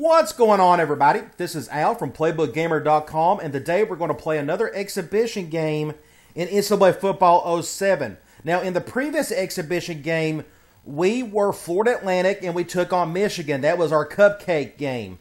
What's going on, everybody? This is Al from PlaybookGamer.com, and today we're going to play another exhibition game in NCAA Football 07. Now, in the previous exhibition game, we were Florida Atlantic and we took on Michigan. That was our cupcake game.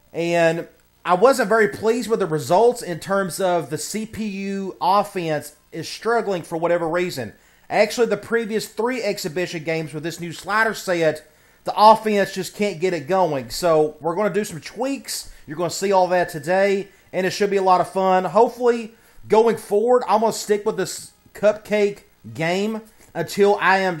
And I wasn't very pleased with the results in terms of the CPU offense is struggling for whatever reason. Actually, the previous three exhibition games with this new slider set the offense just can't get it going. So we're going to do some tweaks. You're going to see all that today, and it should be a lot of fun. Hopefully, going forward, I'm going to stick with this cupcake game until I am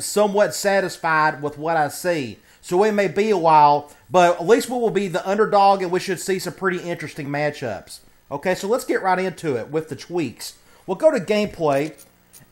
somewhat satisfied with what I see. So it may be a while, but at least we will be the underdog, and we should see some pretty interesting matchups. Okay, so let's get right into it with the tweaks. We'll go to gameplay,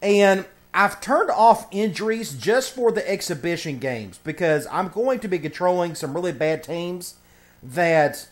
and I've turned off injuries just for the exhibition games because I'm going to be controlling some really bad teams that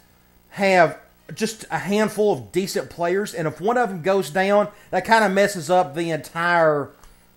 have just a handful of decent players, and if one of them goes down, that kind of messes up the entire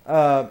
uh,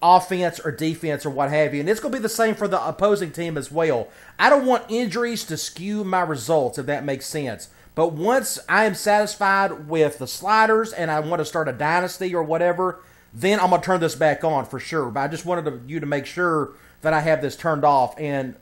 offense or defense or what have you. And it's going to be the same for the opposing team as well. I don't want injuries to skew my results, if that makes sense. But once I am satisfied with the sliders and I want to start a dynasty or whatever, then I'm gonna turn this back on for sure. But I just wanted to, you to make sure that I have this turned off and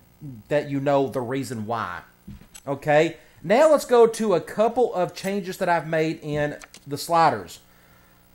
that you know the reason why. Okay. Now let's go to a couple of changes that I've made in the sliders.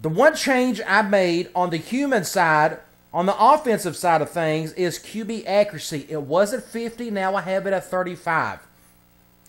The one change I made on the human side, on the offensive side of things, is QB accuracy. It was at 50, now I have it at 35.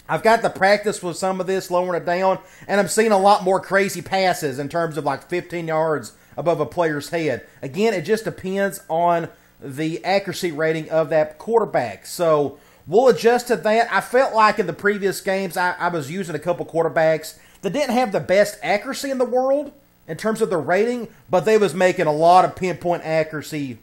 I've got the practice with some of this, lowering it down, and I'm seeing a lot more crazy passes in terms of like 15 yards above a player's head. Again, it just depends on the accuracy rating of that quarterback. So we'll adjust to that. I felt like in the previous games I, I was using a couple quarterbacks that didn't have the best accuracy in the world in terms of their rating, but they was making a lot of pinpoint accuracy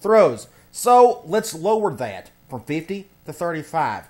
throws. So let's lower that from 50 to 35.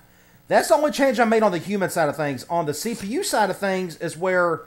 That's the only change I made on the human side of things. On the CPU side of things is where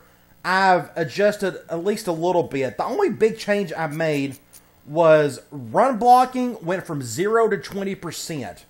I've adjusted at least a little bit. The only big change I've made was run blocking went from 0 to 20%.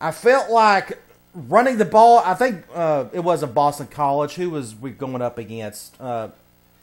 I felt like running the ball, I think uh, it was a Boston College. Who was we going up against? Uh,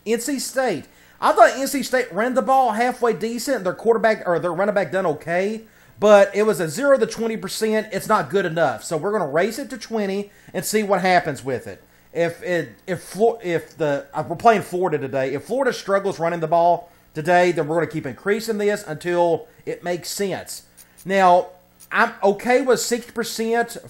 NC State. I thought NC State ran the ball halfway decent. Their quarterback or their running back done okay, but it was a zero to twenty percent. It's not good enough. So we're going to raise it to twenty and see what happens with it if it if if the uh, we're playing Florida today, if Florida struggles running the ball today, then we're going to keep increasing this until it makes sense. Now, I'm okay with 60%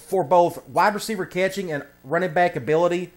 for both wide receiver catching and running back ability.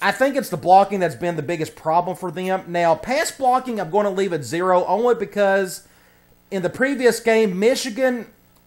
I think it's the blocking that's been the biggest problem for them. Now, pass blocking, I'm going to leave at zero only because in the previous game, Michigan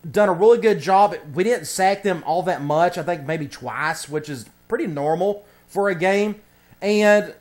done a really good job. We didn't sack them all that much. I think maybe twice, which is pretty normal for a game. And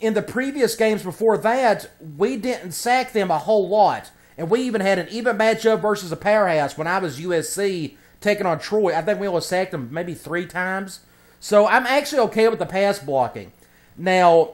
in the previous games before that, we didn't sack them a whole lot. And we even had an even matchup versus a powerhouse when I was USC taking on Troy. I think we only sacked them maybe three times. So I'm actually okay with the pass blocking. Now,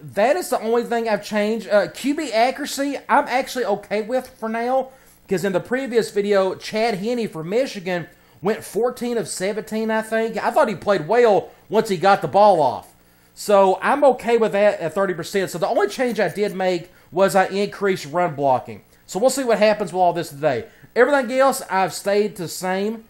that is the only thing I've changed. Uh, QB accuracy, I'm actually okay with for now. Because in the previous video, Chad Henne from Michigan went 14 of 17, I think. I thought he played well once he got the ball off. So I'm okay with that at 30%. So the only change I did make was I increased run blocking. So we'll see what happens with all this today. Everything else I've stayed the same.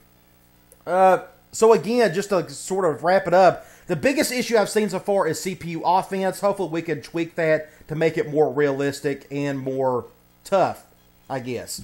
Uh, so again, just to sort of wrap it up, the biggest issue I've seen so far is CPU offense. Hopefully we can tweak that to make it more realistic and more tough, I guess.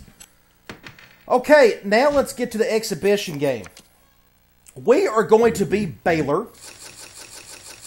Okay, now let's get to the exhibition game. We are going to be Baylor.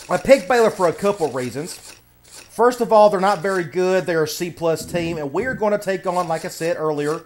I picked Baylor for a couple reasons. First of all, they're not very good. They're a C plus team, and we are going to take on, like I said earlier,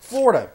Florida.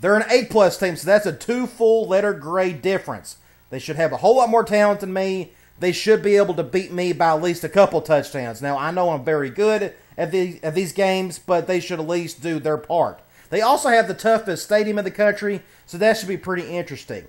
They're an A plus team, so that's a two full letter grade difference. They should have a whole lot more talent than me. They should be able to beat me by at least a couple touchdowns. Now I know I'm very good at these at these games, but they should at least do their part. They also have the toughest stadium in the country, so that should be pretty interesting.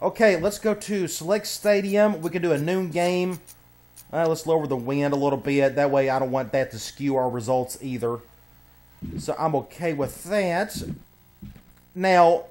Okay, let's go to select stadium. We can do a noon game. Uh, let's lower the wind a little bit. That way I don't want that to skew our results either. So I'm okay with that. Now,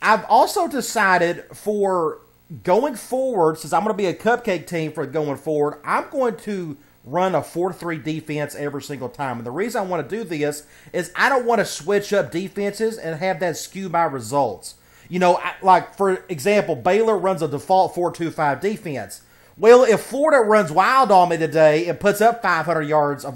I've also decided for going forward, since I'm going to be a cupcake team for going forward, I'm going to run a 4-3 defense every single time. And the reason I want to do this is I don't want to switch up defenses and have that skew my results. You know, like for example, Baylor runs a default 4-2-5 defense. Well, if Florida runs wild on me today and puts up 500 yards of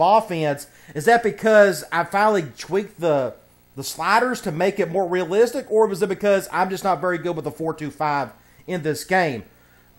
offense, is that because I finally tweaked the the sliders to make it more realistic, or was it because I'm just not very good with the 4-2-5 in this game?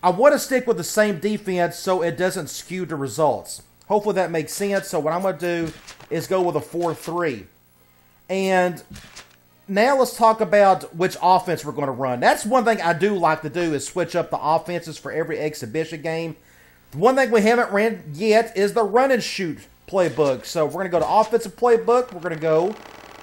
I want to stick with the same defense so it doesn't skew the results. Hopefully that makes sense. So what I'm going to do is go with a 4-3. And now let's talk about which offense we're going to run. That's one thing I do like to do is switch up the offenses for every exhibition game. The one thing we haven't ran yet is the run and shoot playbook. So we're going to go to offensive playbook. We're going to go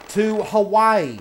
to Hawaii.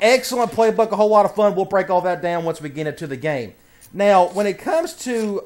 Excellent playbook, a whole lot of fun. We'll break all that down once we get into the game. Now, when it comes to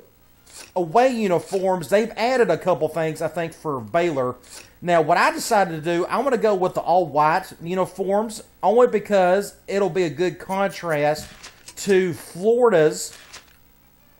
away uniforms, they've added a couple things, I think, for Baylor. Now, what I decided to do, I'm going to go with the all white uniforms only because it'll be a good contrast to Florida's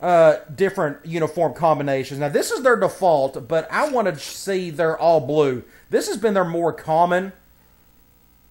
uh, different uniform combinations. Now, this is their default, but I want to see their all blue. This has been their more common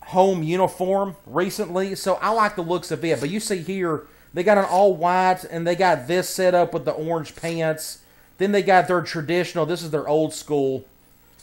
home uniform recently, so I like the looks of it. But you see here, they got an all white, and they got this set up with the orange pants. Then they got their traditional. This is their old school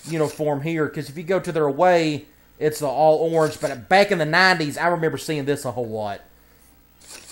uniform here. Because if you go to their away, it's the all orange. But back in the '90s, I remember seeing this a whole lot.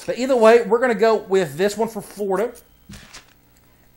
But either way, we're going to go with this one for Florida.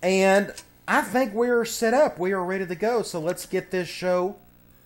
And I think we're set up. We are ready to go. So let's get this show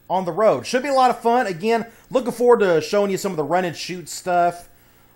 on the road. Should be a lot of fun. Again, looking forward to showing you some of the run and shoot stuff.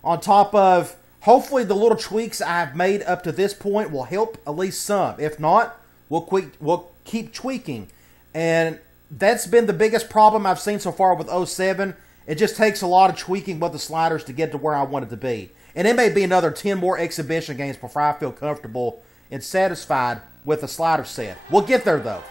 On top of Hopefully, the little tweaks I've made up to this point will help at least some. If not, we'll, quick, we'll keep tweaking. And that's been the biggest problem I've seen so far with 07. It just takes a lot of tweaking with the sliders to get to where I want it to be. And it may be another 10 more exhibition games before I feel comfortable and satisfied with the slider set. We'll get there, though.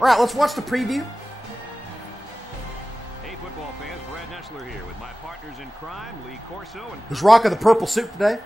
All right, let's watch the preview here with my partners in crime, Lee Corso and. He's rocking the purple suit today.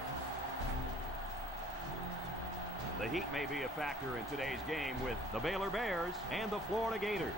The heat may be a factor in today's game with the Baylor Bears and the Florida Gators.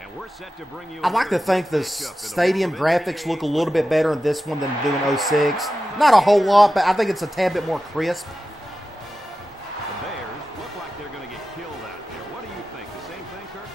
And we're set to bring you. I'd like to think the stadium graphics look a little bit better in this one than doing 06. Not a whole lot, but I think it's a tad bit more crisp. The Bears look like they're going to get killed out there. What do you think? The same thing, Kirk?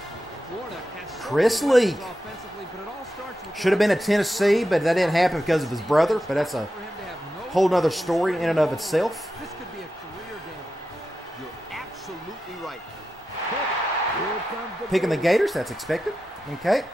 Florida has Chris Leak. Should have been at Tennessee, but that didn't happen because of his brother. But that's a whole other story in and of itself. This could be a career game. You're absolutely right. Picking the Gators, that's expected. Okay.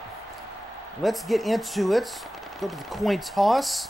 Let's get into it. Go to the coin toss.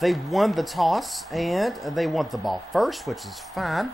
They won the toss, and they want the ball first, which is fine.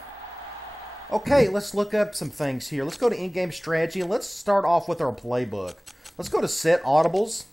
Okay, let's look up some things here. Let's go to in-game strategy, and let's start off with our playbook. Let's go to set audibles.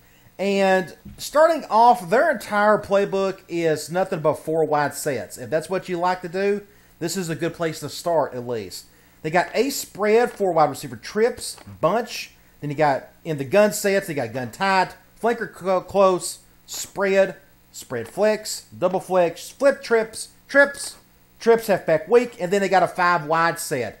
And starting off, their entire playbook is nothing but four wide sets. If that's what you like to do, this is a good place to start at least. They got a spread, four wide receiver trips, bunch. Then you got in the gun sets, they got gun tight, flanker close, spread, spread flex, double flex, flip trips, trips, trips halfback weak, and then they got a five wide set.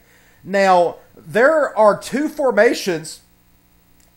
Now, there are two formations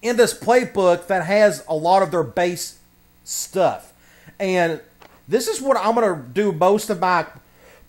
in this playbook that has a lot of their base stuff. And this is what I'm going to do most of my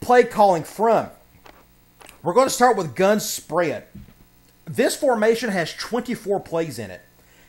play calling from. We're going to start with gun spread. This formation has 24 plays in it.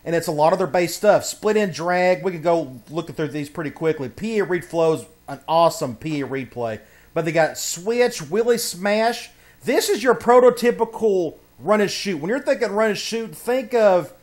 And it's a lot of their base stuff. Split in drag. We can go looking through these pretty quickly. PA read flows, an awesome PA read play. But they got switch, Willie smash. This is your prototypical run and shoot. When you're thinking run and shoot, think of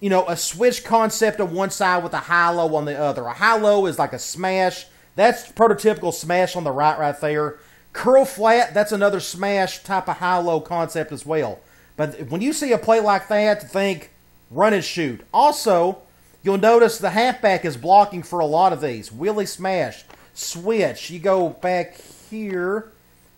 you know, a switch concept on one side with a high low on the other. A high low is like a smash. That's prototypical smash on the right, right there. Curl flat, that's another smash type of high low concept as well. But when you see a play like that, think run and shoot. Also, you'll notice the halfback is blocking for a lot of these. Willie smash, switch. You go back here,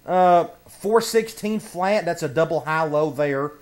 uh, 416 flat, that's a double high low there.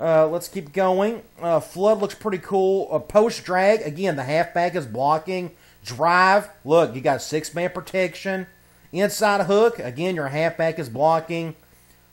Uh, let's keep going. Uh, flood looks pretty cool. Uh, post drag, again, the halfback is blocking. Drive, look, you got six man protection. Inside hook, again, your halfback is blocking.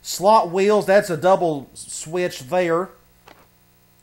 Slot wheels, that's a double switch there.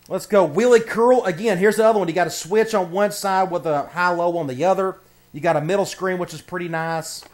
Let's go. Wheelie curl, again, here's the other one. You got a switch on one side with a high low on the other. You got a middle screen, which is pretty nice.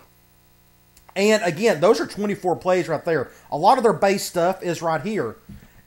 And again, those are 24 plays right there. A lot of their base stuff is right here.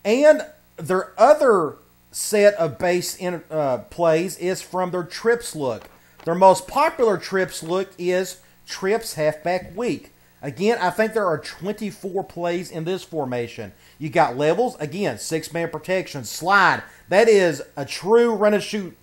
And their other set of base in, uh, plays is from their trips look. Their most popular trips look is trips halfback weak. Again, I think there are 24 plays in this formation. You got levels, again, six man protection, slide. That is a true run and shoot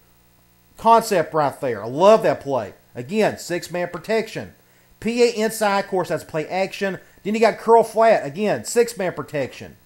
concept right there. I love that play. Again, six man protection. PA inside, of course, that's play action. Then you got curl flat, again, six man protection.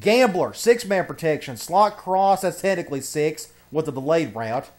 Gambler, six man protection. Slot cross, that's technically six with the delayed route.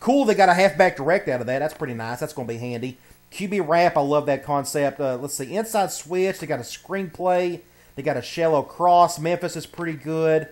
Cool, they got a halfback direct out of that. That's pretty nice. That's going to be handy. QB wrap, I love that concept. Uh, let's see, inside switch, they got a screenplay. They got a shallow cross. Memphis is pretty good.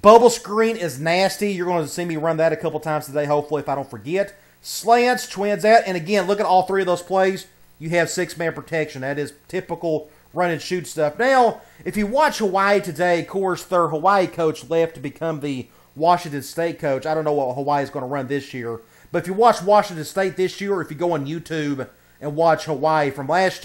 Bubble screen is nasty. You're going to see me run that a couple times today, hopefully, if I don't forget. Slants, twins out. And again, look at all three of those plays. You have six man protection. That is typical run and shoot stuff. Now, if you watch Hawaii today, of course, their Hawaii coach left to become the Washington State coach. I don't know what Hawaii is going to run this year. But if you watch Washington State this year, if you go on YouTube and watch Hawaii from last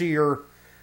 year,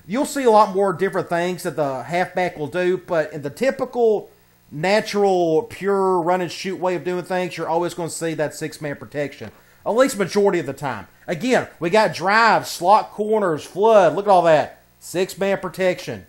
you'll see a lot more different things that the halfback will do. But in the typical, natural, pure run and shoot way of doing things, you're always going to see that six man protection. At least majority of the time. Again, we got drives, slot corners, flood. Look at all that. Six man protection.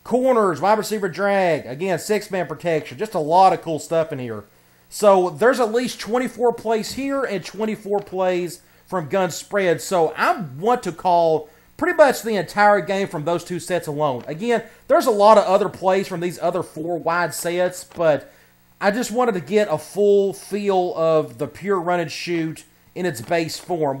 Corners, wide receiver drag. Again, six man protection. Just a lot of cool stuff in here. So there's at least 24 plays here and 24 plays from gun spread. So I want to call pretty much the entire game from those two sets alone. Again, there's a lot of other plays from these other four wide sets, but I just wanted to get a full feel of the pure run and shoot in its base form,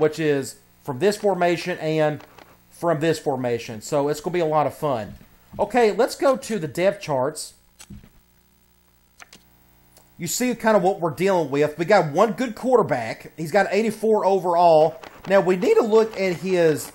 which is from this formation and from this formation. So it's going to be a lot of fun. Okay, let's go to the depth charts. You see kind of what we're dealing with. We got one good quarterback. He's got 84 overall. Now, we need to look at his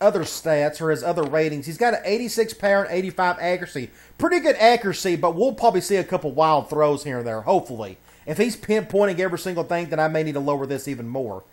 other stats or his other ratings. He's got an 86 power and 85 accuracy. Pretty good accuracy, but we'll probably see a couple wild throws here and there, hopefully. If he's pinpointing every single thing, then I may need to lower this even more.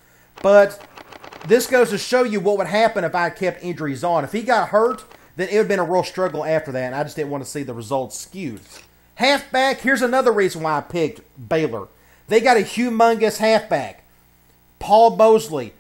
But this goes to show you what would happen if I kept injuries on. If he got hurt, then it would have been a real struggle after that, and I just didn't want to see the results skewed. Halfback, here's another reason why I picked Baylor. They got a humongous halfback. Paul Mosley.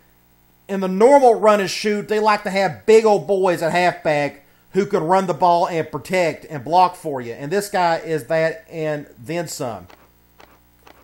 In the normal run and shoot, they like to have big old boys at halfback who could run the ball and protect and block for you. And this guy is that and then some.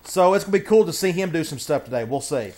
So it's going to be cool to see him do some stuff today. We'll see.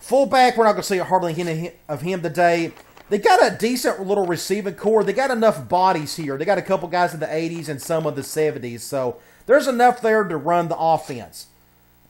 Fullback, we're not going to see hardly any of him today. They got a decent little receiving corps. They got enough bodies here. They got a couple guys in the 80s and some of the 70s. So there's enough there to run the offense.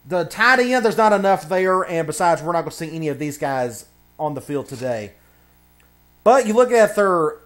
The tight end, there's not enough there. And besides, we're not going to see any of these guys on the field today. But you look at their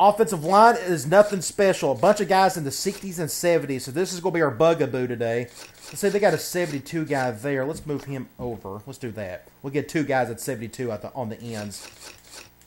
offensive line is nothing special. A bunch of guys in the 60s and 70s. So this is going to be our bugaboo today. Let's say they got a 72 guy there. Let's move him over. Let's do that. We'll get two guys at 72 at the, on the ends.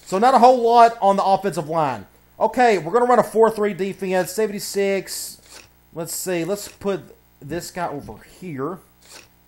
So not a whole lot on the offensive line. Okay, we're going to run a 4-3 defense. 76. Let's see. Let's put this guy over here.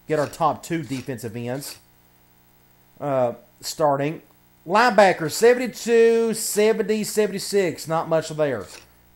Get our top two defensive ends. Uh, starting. Linebackers, 72, 70, 76. Not much there.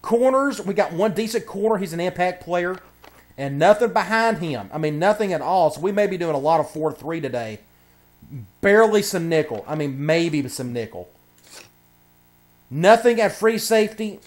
Corners, we got one decent corner. He's an impact player. And nothing behind him. I mean, nothing at all. So we may be doing a lot of 4 3 today. Barely some nickel. I mean, maybe some nickel. Nothing at free safety.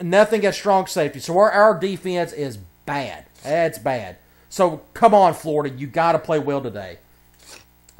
Nothing at strong safety. So our, our defense is bad. That's bad. So come on, Florida. You got to play well today.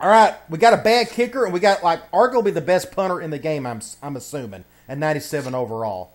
All right, we got a bad kicker, and we got like arguably the best punter in the game. I'm I'm assuming at 97 overall.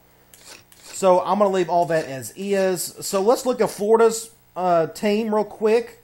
So I'm gonna leave all that as is. So let's look at Florida's uh, team real quick.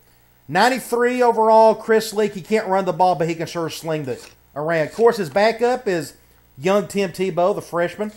93 overall. Chris Leak. He can't run the ball, but he can sure sling it around. Of course, his backup is young Tim Tebow, the freshman.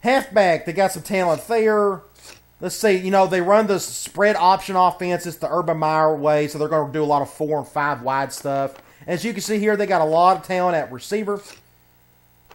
Halfback. They got some talent there. Let's see, you know, they run the spread option offense. It's the Urban Meyer way, so they're going to do a lot of four and five wide stuff. As you can see here, they got a lot of talent at receiver.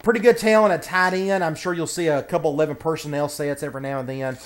Pretty good talent at tight end. I'm sure you'll see a couple 11 personnel sets every now and then.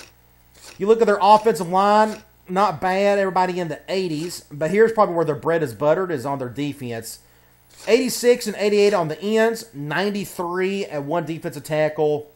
You look at their offensive line, not bad. Everybody in the 80s. But here's probably where their bread is buttered is on their defense. 86 and 88 on the ends, 93 at one defensive tackle,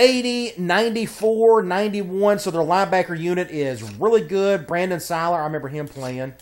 80, 94, 91. So their linebacker unit is really good. Brandon Siler, I remember him playing.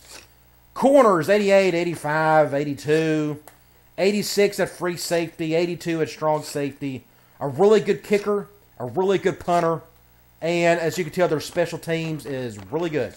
Corners, 88, 85, 82, 86 at free safety, 82 at strong safety. A really good kicker, a really good punter, and as you can tell, their special teams is really good.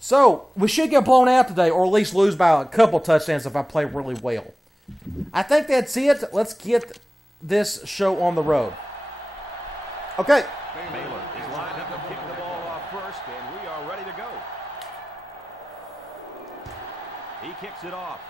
So we should get blown out today, or at least lose by a couple touchdowns if I play really well. I think that's it. Let's get this show on the road. Okay. Baylor is lined up to kick the ball off first, and we are ready to go. He kicks it off.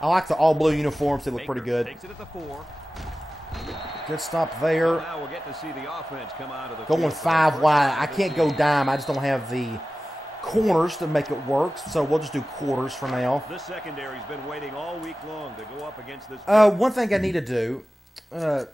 I like the all blue uniforms. They look pretty good. Takes it at the four. Good stop there. Now we'll get to see the offense come out of the Going the five wide. I can't go dime. I just don't have the corners to make it work. So we'll just do quarters for now. This secondary's been waiting all week long to go up against this. Uh, one thing I need to do. Uh,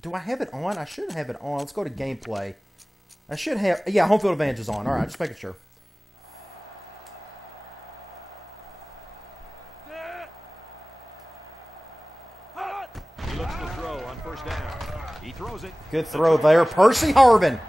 do I have it on? I should have it on. Let's go to gameplay. I should have. Yeah, home field advantage is on. All right, just making sure. He looks to throw on first down. He throws it. Good throw there, Percy Harvin.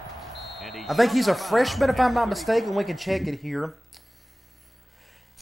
I think he's a shot out of freshman, if I'm not mistaken. We can check it here.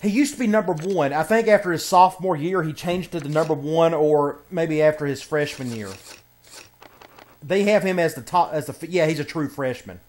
He used to be number one. I think after his sophomore year, he changed it to number one, or maybe after his freshman year. They have him as the top, as the yeah, he's a true freshman.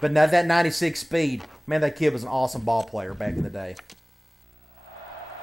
But now that 96 speed, man, that kid was an awesome ball player back in the day.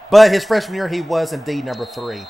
But his freshman year, he was indeed number three,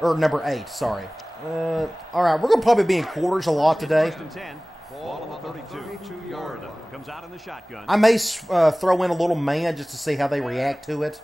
or number eight. Sorry. Uh, all right, we're gonna probably be in quarters a lot today. First and 10. Ball on the 32. Florida comes out in the shotgun. I may uh, throw in a little man just to see how they react to it.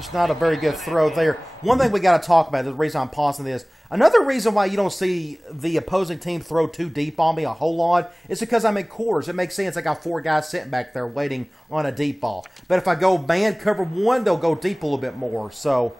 It's not a very good throw there. One thing we got to talk about, the reason I'm pausing this, another reason why you don't see the opposing team throw two deep on me a whole lot is because I'm in quarters. It makes sense. I got four guys sitting back there waiting on a deep ball. But if I go man cover one, they'll go deep a little bit more. So,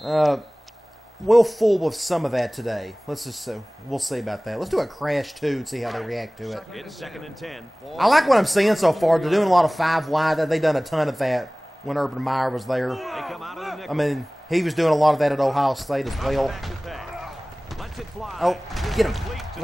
uh, we'll fool with some of that today. Let's just uh, we'll see about that. Let's do a crash too and see how they react to it. It's second and 10. I like what I'm seeing so far. They're doing a lot of five wide. They've done a ton of that when Urban Meyer was there. They come out of the. I mean, he was doing a lot of that at Ohio State as well. Back to pass. Lets it fly. Oh, get him!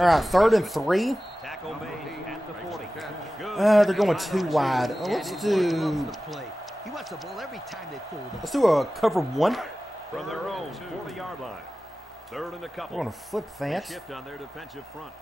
All right, third and three. Tackle made at the 40. Good. Uh, they're going too wide. Uh, let's do He wants the ball every time they pull the let's do a cover one. From their own 40-yard line. Third and a couple. We're going to flip They that. shift on their defensive front.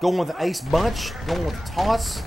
Going with the ace bunch. Going with the toss. And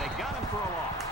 they got him for a loss.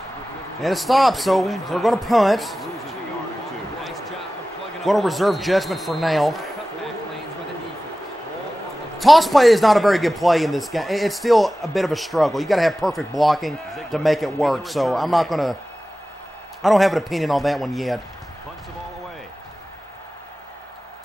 And it stops, so they're going to punt. Loses a yard or two. Going to reserve judgment for now. Toss play is not a very good play in this game. It's still a bit of a struggle. You got to have perfect blocking to make it work. So I'm not going to. I don't have an opinion on that one yet. Punts the ball away.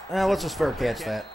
Uh, let's just fair catch that.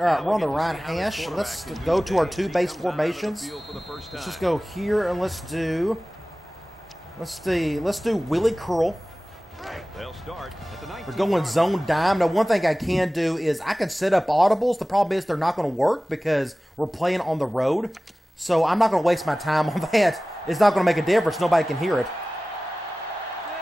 All right, we're on the right hash. Let's go to our two base formations. Let's just go here and let's do. Let's see. Let's do Willie Curl. They'll start at the 19 We're going zone dime. Now, one thing I can do is I can set up audibles. The problem is they're not going to work because we're playing on the road. So I'm not going to waste my time on that. It's not going to make a difference. Nobody can hear it.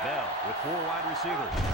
Bell with four wide receivers.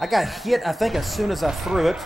I got hit, I think, as soon as I threw it.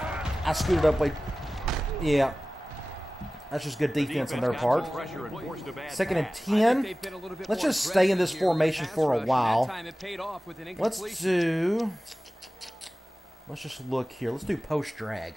I scooted up like. Yeah. That's just good defense on their part. some pressure and forced a bad Second and 10. Let's just stay in this formation for a while. Let's do. Let's just look here. Let's do post drag.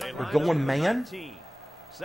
We're going up at the man.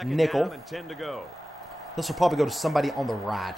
Nickel. down and 10 to go. This will probably go to somebody on the right.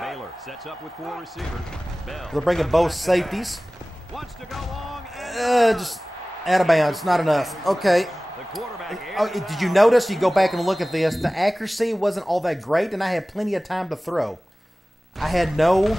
Baylor sets up with four receivers. Bell They're bringing both safeties. Wants to go long and Uh, just out of bounds. Not enough. Okay. quarterback. Oh, did you notice? You go back and look at this. The accuracy wasn't all that great, and I had plenty of time to throw. I had no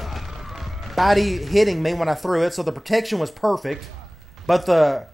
body hitting me when I threw it, so the protection was perfect. but the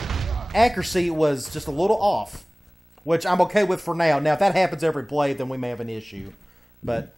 accuracy was just a little off, which I'm okay with for now. Now, if that happens every play, then we may have an issue. But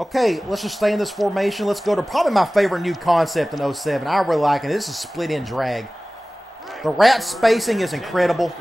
okay, let's just stay in this formation. Let's go to probably my favorite new concept in 07. I really like it. This is split in drag. The rat spacing is incredible.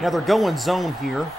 Now they're going zone here.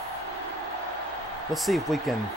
Let's see if we can.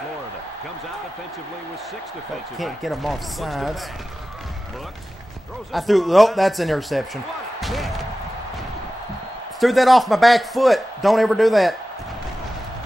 Florida comes out defensively with six oh, defensive Can't get them off sides. back. Looks. Throws I threw. Oh, that's an interception. What a kick. Threw that off my back foot. Don't ever do that.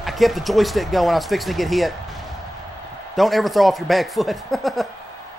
I kept the joystick going. I was fixing to get hit. Don't ever throw off your back foot.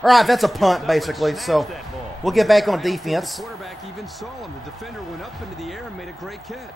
All right, that's a punt basically. So Snatched that ball. we'll get back on The defense. quarterback even saw him. The defender went up into the air and made a great catch.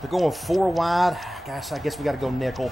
They're going four wide. Gosh, I guess we got to go nickel.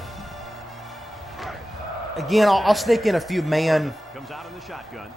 Again, I'll, I'll sneak in a few man Comes out in the shotgun.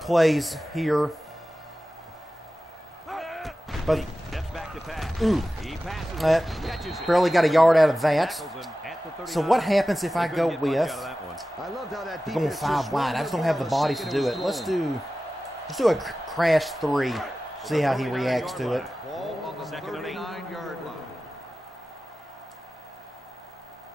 plays here. But Steps back to pass. Ooh. He That it, catches it. barely got a yard out of that. Tackles him at the So what happens if I go couldn't get much with? that one. I loved how that We're going five wide. I just don't have the ball bodies to do it it. Let's do let's do a crash three. See how he reacts to it. The Second and eight. 39-yard line.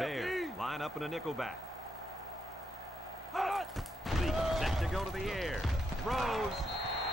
Bears line up in a nickel back. Set to go to the air. Throws.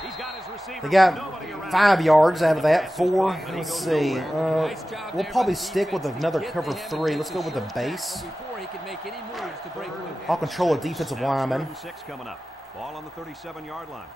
He's got. They got five yards out of that. Four. Let's see. Uh, we'll probably stick with another cover three. Let's go with the base. Before he could make any moves to break loose. I'll control a defensive lineman. Six coming up. Ball on the 37-yard line.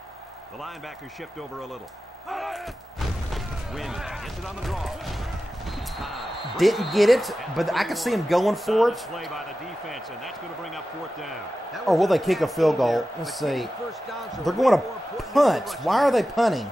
The linebackers shift over a little. Win gets it on the draw. Time. Didn't get it, but I can see him going for it. Play by the defense, and that's going to bring up fourth down. That Or will they kick a field goal? Let's see. first downs are They're going to punt. Why are they punting?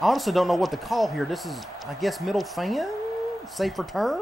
I honestly don't know what to call here. This is, I guess, middle fan? Safe return?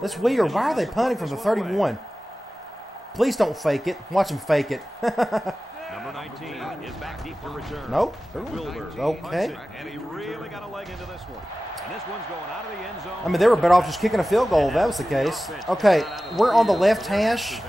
That's weird. Why are they punting from the 31? Please don't fake it. Watch them fake it. Number 19 is back deep to return. Nope. Wilbur Okay. it, and he really got a leg into this one. And this one's going out of the end zone. I mean, they were better off just kicking a field goal if that was the case. Okay, we're on the left hash.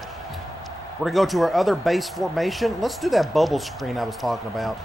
We're going to go to our other base formation. Let's do that bubble screen I was talking about.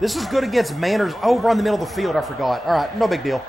This is good against Manners. Oh, we're on the middle of the field. I forgot. All right, no big deal.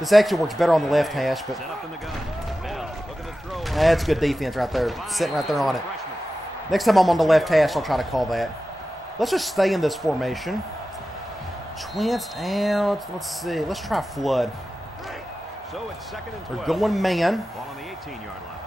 This actually works better on the left hash, but Set up in the gun. Bell looking to throw. that's good defense right there. Sitting right there on it. Next time I'm on the left hash, I'll try to call that. Let's just stay in this formation. Twins out. Let's see. Let's try flood. So it's second and We're going man. Ball on the 18-yard line.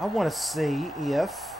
I want to see if.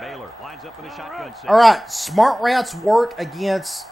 Baylor lines up in a shotgun set. All right, smart routes work against.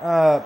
Uh,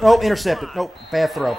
oh, intercepted. Nope, bad throw.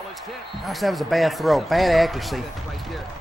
Gosh, that was a bad throw. Bad accuracy.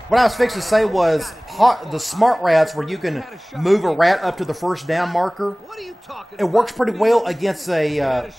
What I was fixing to say was hot, the smart routes where you can move a rat up to the first down marker. It works pretty well against a uh,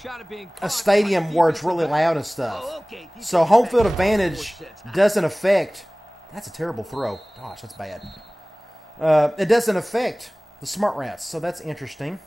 a stadium where it's really loud and stuff. So home field advantage doesn't affect. That's a terrible throw. Gosh, that's bad. Uh, it doesn't affect the smart routes, so that's interesting.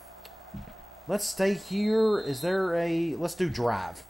Let's stay here. Is there a? Let's do drive.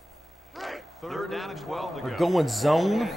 Third down and 12 to We're go. going zone. Bell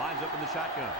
lines up in the shotgun.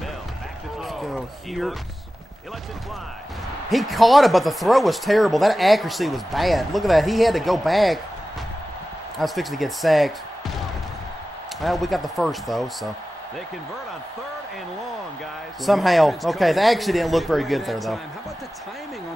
Bell back to throw. go He here. looks. He lets it fly. He caught it, but the throw was terrible. That accuracy was bad. Look at that. He had to go back. I was fixing to get sacked. Well, we got the first though, so They convert on third and long, guys. somehow. Okay, that actually didn't look very good there though. How about the that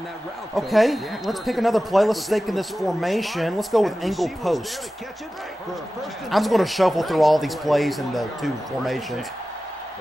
route, Coach? Okay, Yeah, let's Kirk, pick another play. Let's was stick in this throw to the formation. Let's go with angle receiver was there post. to catch it. For a first and I'm just going to shuffle through all these plays in the two formations.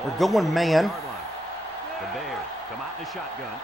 We're going man. The Bears come out in a shotgun.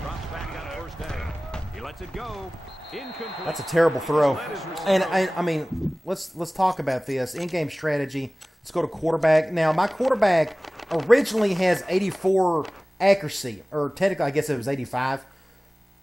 Drops back on first down. He lets it go. Incomplete. That's a terrible throw. Led his receiver. And I, I mean, let's let's talk about this in-game strategy. Let's go to quarterback. Now, my quarterback originally has 84 accuracy, or technically, I guess it was 85.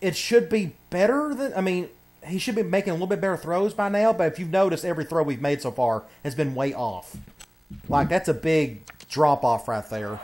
It should be better than. I mean, he should be making a little bit better throws by now. But if you've noticed, every throw we've made so far has been way off. Like that's a big drop off right there.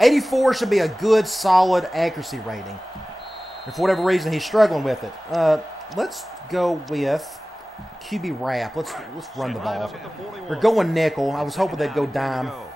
84 should be a good, solid accuracy rating. And for whatever reason, he's struggling with it. Uh, let's go with QB wrap. Let's let's run the ball. up at the 41. They're going nickel. I was hoping they'd go dime, here we go.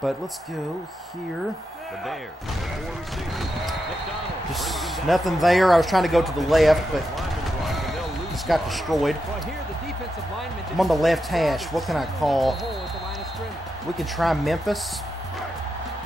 But let's go here. The Bears, four receivers. McDonald brings Just nothing there. I was trying to go to the left, but Lineman block, and they'll lose just got destroyed. Well, here the defensive lineman I'm on the left hash. What can I call? The hole at the line of scrimmage. We can try Memphis.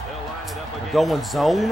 They'll line it up We're going zone.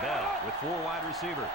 Bell with four wide receivers.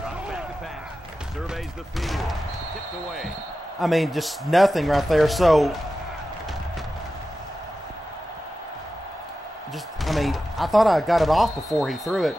Drops back to pass. Surveys the field. Tipped away. I mean, just nothing right there. So, just I mean, I thought I got it off before he threw it.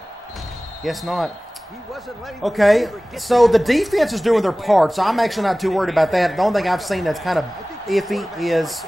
Guess not. He wasn't letting the Okay, so the defense is doing their part, so I'm actually not too worried about that. The only thing I've seen that's kind of iffy is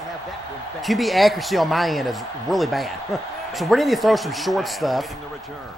QB accuracy on my end is really bad. so we're going to throw some short stuff, Awaiting the return.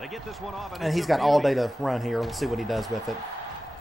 They get this one off, and he's got all day to run here. Let's see what he does with it.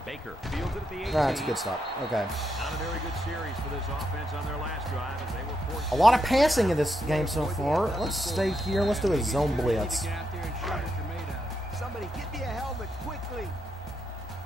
Baker fields it at the 18. That's a good stop. Okay. Not a very good series for this offense on their last drive as they were forced. A lot of passing in this game so far. Let's stay here. Let's do a zone blitz. Get out there and show what you're made of. Somebody get me a helmet quickly.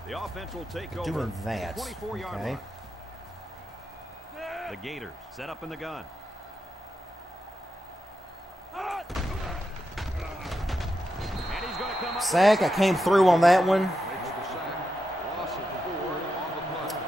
The offense will take over. Doing that. 24 yard Okay. line. The Gators set up in the gun. And he's going to come up. Sack, I came through on that one. Makes the sack. Loss of four on the play.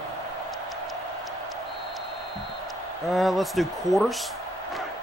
Uh, let's do quarters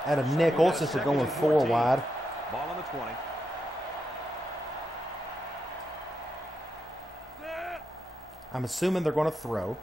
at a nickel since we're going four wide. Ball on the 20. I'm assuming they're going to throw.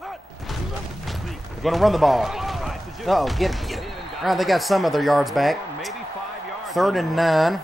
They're going to run the ball. Tries to shoot. Uh oh, get it. Get it. All right, they got some of their yards back. Maybe five yards. Third and nine.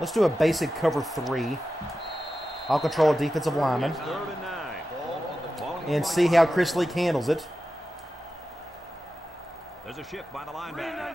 Let's do a basic cover three. I'll control a defensive lineman and nine. Ball on the and see how Chris Leak handles it. There's a shift by the linebacker.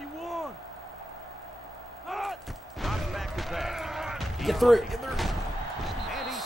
Drops back to pass. Get through. And he's.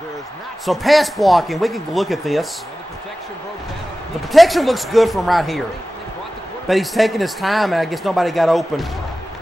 There is not So pass blocking, we can look at this. The protection broke down. The protection looks good from right here. They brought the quarterback But he's taking his time, and I guess nobody got open.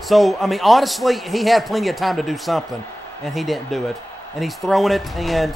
So, I mean, honestly, he had plenty of time to do something, and he didn't do it. And he's throwing it, and.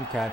Okay.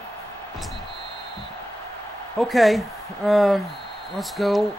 Okay. Um, let's go.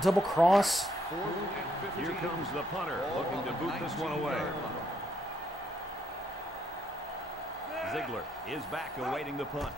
Double cross. Here comes the punter looking to boot this one away. Ziegler is back awaiting the punt.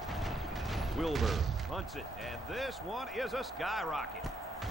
Wilbur punts it, and this one is a skyrocket.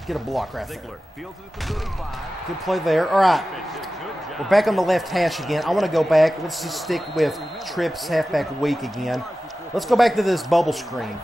Get a block right. Ziegler fields it at the 35. Good play there. All right. It's a good job. We're back on the left hash again. I want to go back. Let's just stick with Trips halfback weak again. Let's go back to this bubble screen.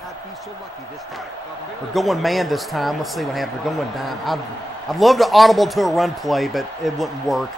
We're going man this time. Let's see what happens. We're going dime. I'd, I'd love to audible to a run play, but it wouldn't work.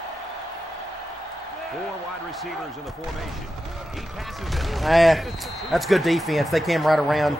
Four wide receivers in the formation. He passes it. Ah, that's good defense. They came right around.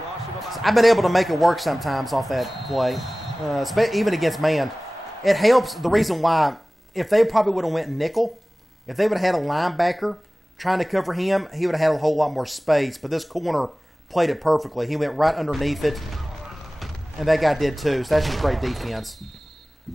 I've been able to make it work sometimes off that play, uh, even against man. It helps. The reason why, if they probably would have went nickel, if they would have had a linebacker trying to cover him, he would have had a whole lot more space. But this corner played it perfectly. He went right underneath it, and that guy did too. So that's just great defense.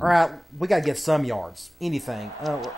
All right, we got to get some yards. Anything. Uh,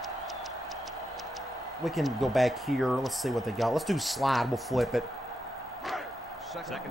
we can go back here. Let's see what they got. Let's do slide. We'll flip it.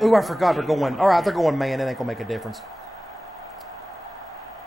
Ooh, I forgot they're going. All right, they're going man. It ain't gonna make a difference.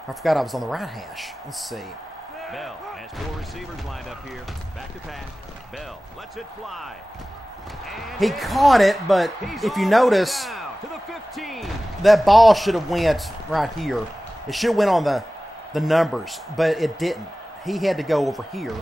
I forgot I was on the right hash. Let's see. Bell has four receivers lined up here. Back to pass. Bell lets it fly. He caught it, but if you notice, down to the 15. that ball should have went right here. It should have went on the the numbers, but it didn't. He had to go over here.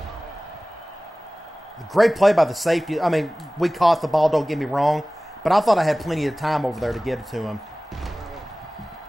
Great play by the safety. I mean, we caught the ball. Don't get me wrong, but I thought I had plenty of time over there to get it to him.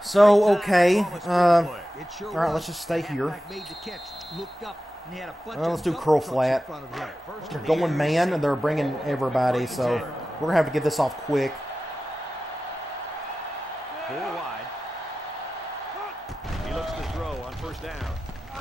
So okay. Uh, All right, let's just stay here. Halfback made the catch, looked up, and he had a bunch Well, let's do curl flat. front of him. First They're going man, and they're bringing everybody. So we're gonna have to get this off quick. Four wide. He looks to throw on first down.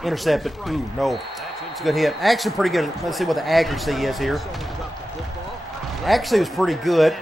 Intercepted. Ooh, no. That's It's a good hit. Actually, pretty good. Let's see what the accuracy is here. Someone dropped the football. Actually, it was pretty good.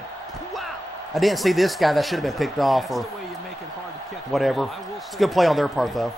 I didn't see this guy. That should have been picked off or That's the way you make it hard to catch the whatever. ball. I will It's a good play on their part, though.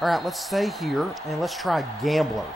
All right, let's stay here and let's try Gambler.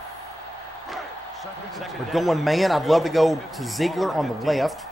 We're going man. I'd love to go to Ziegler on the left.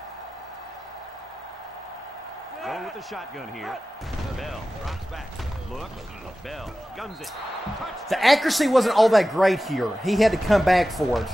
Going with the shotgun here. Bell drops back. Look. Bell guns it. The accuracy wasn't all that great here. He had to come back for it.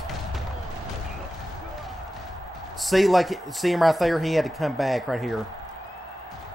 See, like, see him right there? He had to come back right here.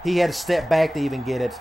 He had to step back to even get it.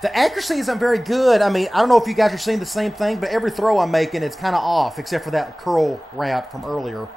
The accuracy isn't very good. I mean, I don't know if you guys are seeing the same thing, but every throw I'm making, it's kind of off, except for that curl route from earlier.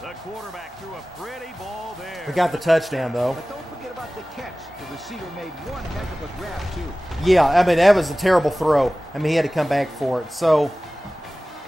The quarterback threw a pretty ball there. We got the touchdown, though. But don't forget about the catch. The receiver made one heck of a grab, too. Yeah, I mean that was a terrible throw. I mean he had to come back for it. So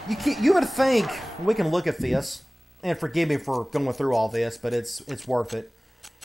you can, you would think we can look at this, and forgive me for going through all this, but it's it's worth it.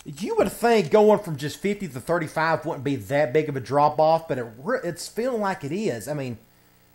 You would think going from just fifty to thirty five wouldn't be that big of a drop off, but it re- it's feeling like it is. I mean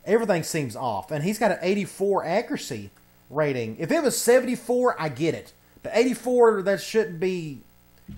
everything seems off, and he's got an eighty four accuracy rating. If it was seventy four, I get it, but eighty four that shouldn't be.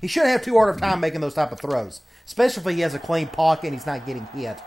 He shouldn't have too hard of time making those type of throws, especially if he has a clean pocket and he's not getting hit.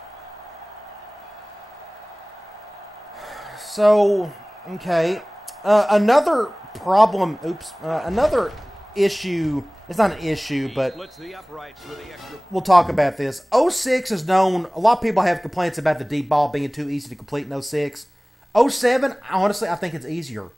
So, okay, uh, another problem. Oops, uh, another issue. It's not an issue, but Splits the uprights with the extra. we'll talk about this. 06 is known. A lot of people have complaints about the deep ball being too easy to complete in 06. 07, honestly, I think it's easier.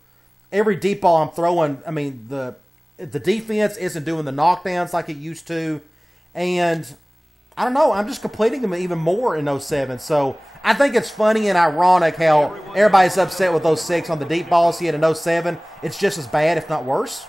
Every deep ball I'm throwing, I mean the the defense isn't doing the knockdowns like it used to, and I don't know. I'm just completing them even more in 07. So I think it's funny and ironic how everybody's upset with 06 on the deep balls. Yet in 07, it's just as bad, if not worse.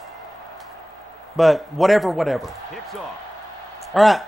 But whatever, whatever. All right,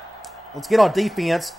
let's get on defense.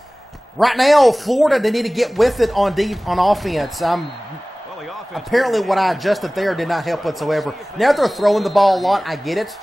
Right now, Florida they need to get with it on deep on offense. I'm Well, the offense. apparently what I adjusted there did not help whatsoever. Now they're throwing the ball a lot. I get it,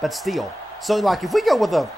but still. So like if we go with a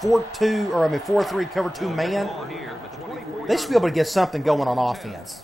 four-two or I mean four-three cover two man, Here, the 24 they should be able to get something going on offense.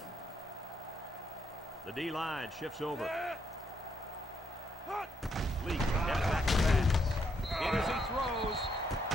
The D line shifts over. Lee back to pass. In as he throws.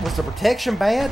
Was the protection bad?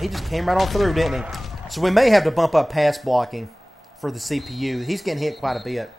He just came right on through, didn't he? So we may have to bump up pass blocking for the CPU. He's getting hit quite a bit.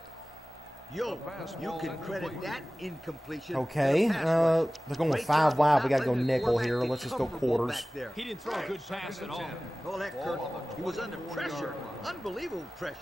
Yo, you can credit that incompletion. Okay, to the pass uh, rush. they're going Great five job wide. We gotta go nickel here. Let's just go quarters. He didn't throw a good pass at all. All that, Kurt. He was under pressure. Unbelievable pressure.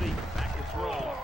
Lee back to throw.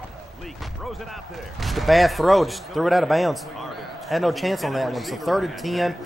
Lee throws it out there. The bad throw, just threw it out of bounds. Had no chance on that one. So third and ten.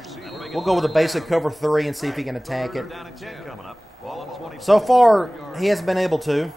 We'll go with a basic cover three and see if he can attack it. Down at 10 coming up. Ball on the 20. So far, he hasn't been able to.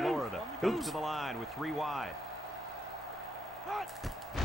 Florida goes to the line with three wide.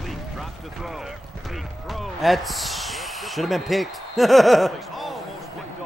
Lee drops to throw. Lee throws. That's should have been picked.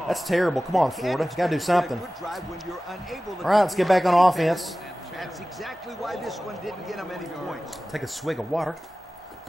Almost picked off. That's terrible. Come on, Florida, got to do something. Good drive when you're unable to All right, let's get back on offense. That's exactly why this one didn't get him any points. Take a swig of water.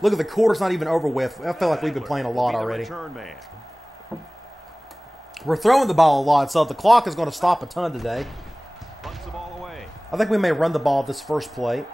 Look at the quarter's not even over with. I feel like we've been playing a lot already. We're throwing the ball a lot, so the clock is going to stop a ton today. Punts the ball away. I think we may run the ball this first play.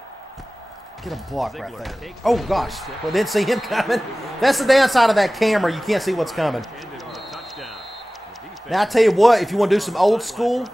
Get a block right there. Oh gosh, we didn't see him coming. That's the downside of that camera. You can't see what's coming. Ended with a touchdown. The defense Now I tell you what, if you want to do some old school,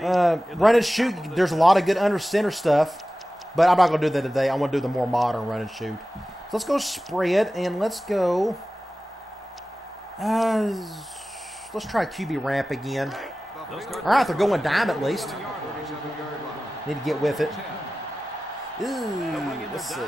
uh, run and shoot. There's a lot of good under center stuff, but I'm not going to do that today. I want to do the more modern run and shoot. So let's go spread and let's go. Uh, let's try QB ramp again. All right, they're going dime at least. Need to get with it. Ooh, let's see.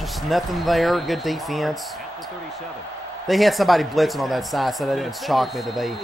Just nothing there. Good defense. At the 37. They had somebody blitzing on that side, so that didn't shock me that they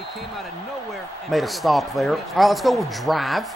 made a stop there. All right, let's go with drive.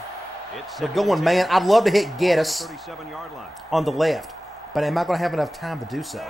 We're going man. I'd love to hit Geddes 37 yard line. on the left, but am I going to have enough time to do so?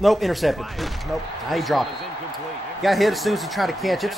Nope, intercepted. Nope, I dropped it. Got hit as soon as he tried to catch it.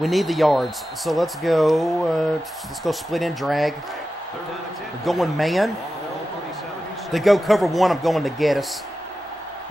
We need the yards, so let's go. Uh, let's go split and drag. Third down and 10. We're going man. Ball on their own 37. They go cover one. I'm going to Geddes.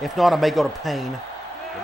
If not, I may go to Payne. The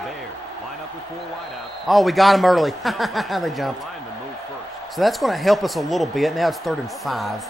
Bears line up with four wide out. Oh, we got him early. they jumped. The lineman moved first. So So that's going to help us a little bit. Now it's third and five.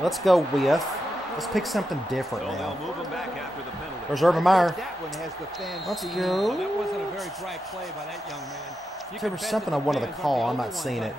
Let's go with. Let's pick something different So now. move him back after the penalty. There's Urban Meyer. That one has the fans Let's singing. Well, go. wasn't a very bright play by that young man. You There can was bet something that I the wanted to call. I'm not seeing it.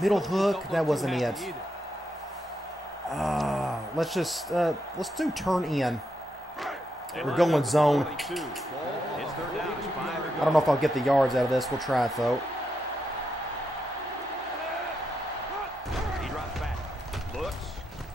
Middle hook, that wasn't happy it. Uh, let's just uh, let's do turn in. We're going zone. 22. It's third down. It's five to go. I don't know if I'll get the yards out of this. We'll try it though. He drops back. Looks.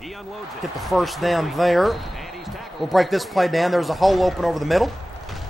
He unloads it. Get the first down there. And he's tackled. We'll break this play down. There's a hole open over the middle.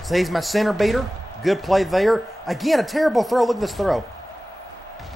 So he's my center beater. Good play there. Again, a terrible throw. Look at this throw.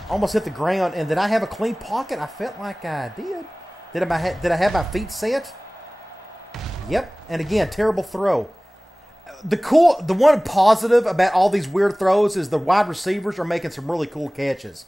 Almost hit the ground. And did I have a clean pocket? I felt like I did. Did I, ha- did I have my feet set? Yep. And again, terrible throw. The cool, the one positive about all these weird throws is the wide receivers are making some really cool catches.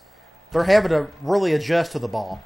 They're having to really adjust to the ball.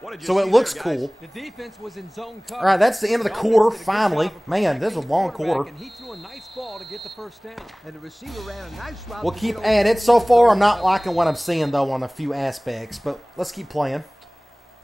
What did you So it looks there, cool. The defense was in zone cover. All right, that's the end of the offense quarter. did a good Finally, man, this is a long quarter. And a nice ball to get the first down. And the receiver ran a nice. We'll keep at it. So far, I'm not liking what I'm seeing though on a few aspects, but let's keep playing.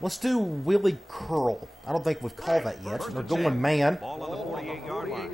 Let's do Willie Curl. I don't think we've called that yet. First They're going man. Ball on the 48-yard line.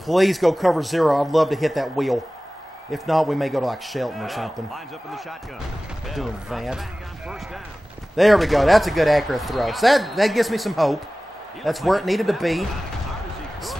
Please go cover zero. I'd love to hit that wheel. If not, we may go to like Shelton or something. Lines up in the shotgun. Bell Doing drops that. back on first down. There we go. That's a good accurate throw. So that, that gives me some hope. That's where it needed to be.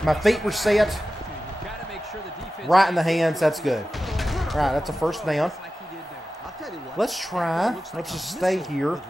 My feet were set You got to make sure the defense right in the hands. That's good. All right, that's a first down. like he did there. I'll tell you what. Let's try. Let's just stay here.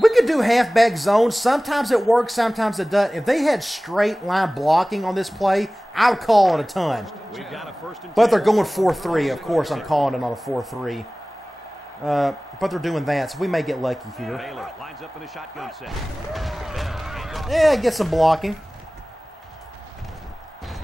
We could do halfback zone. Sometimes it works, sometimes it doesn't. If they had straight line blocking on this play, I would call it a ton. We've got a But they're going 4 3. Of course, I'm calling it on a 4 3. Uh, but they're doing that, so we may get lucky here. Lines up in a shotgun set. Bell hands off Yeah, get some blocking.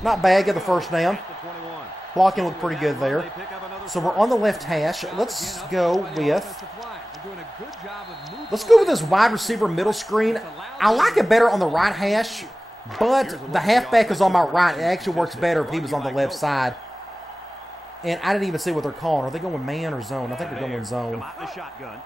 Not bad. Get the first down. at the 21. Blocking looked pretty good there. pick up another So we're on the left hash. Let's go with. Offensive line. They're doing a good job of moving Let's go with this wide receiver middle screen. I like it better on the right hash, but the halfback is on my right. It actually works better if he was on the left side. And I didn't even see what they're calling. Are they going man or zone? I think they're going zone. out in the shotgun.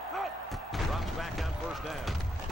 Back on first down.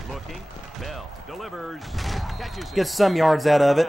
Looking. Bell delivers. Catches it. Get some yards out of it.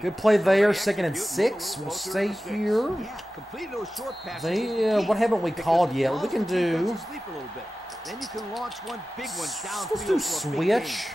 Good play there. Second and execute, six. We'll stay to the sticks. here. Yeah, those short passes. They, uh, what haven't we called yet? We can will keep us do- asleep a little bit. Then you can launch one big one downfield. Let's do for a big gain. switch.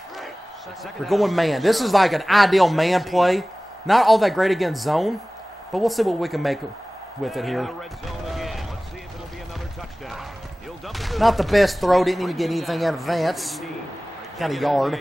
We're going man. This is like an ideal man play. Not all that great against zone, but we'll see what we can make with it here. the red zone again. Let's see if it'll be another touchdown. He'll dump it. Not the best throw. Didn't even get anything out of that. Got a Get yard.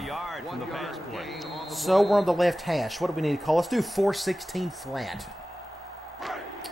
Only A yard from the pass play. So we're on the left hash. What do we need to call? Let's do 416 flat.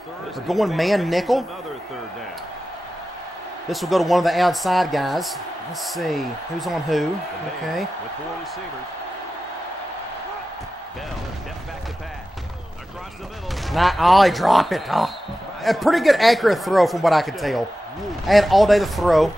We're going man nickel. Another third down. This will go to one of the outside guys. Let's see who's on who. Okay. With four receivers. Bell steps back to pass. Across the middle. Not, oh, he dropped it. Oh. A pretty good accurate throw from what I could tell. I had all day to throw.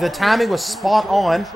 The timing was spot on,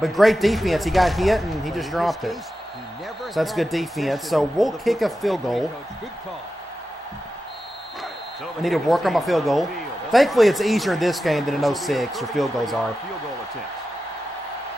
but great defense. He got hit and he just dropped it. case, he never So that's good defense. So we'll kick a field goal. Coach, good call. So the I need to work on my field goal. Thankfully, it's easier in this game than in 06 where field goals are. Field goal attempts.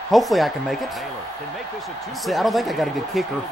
Hopefully, I can make it. Baylor can make this a two See, I don't think I got a good kicker.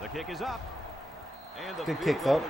The kick is up. And the Good kick, though.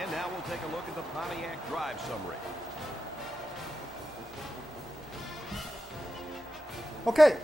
And now we'll take a look at the Pontiac drive summary. Okay,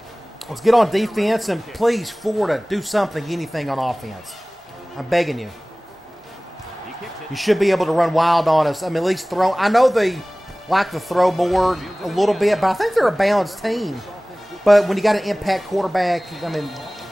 let's get on defense and please, Florida, do something, anything on offense. I'm begging you. You should be able to run wild on us. I mean, at least throw. I know they like to throw more a little bit, but I think they're a balanced team. But when you got an impact quarterback, I mean,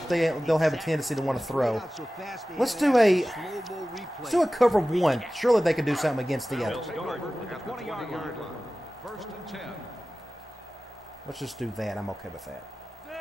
they they'll have a tendency to want to throw. Let's do a-. Let's do a cover one. Surely they can do something against the other. Bills guard at the 20-yard line. First and 10. Let's just do that. I'm okay with that.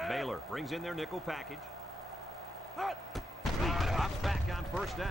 Baylor brings in their nickel package. Drops back on first down.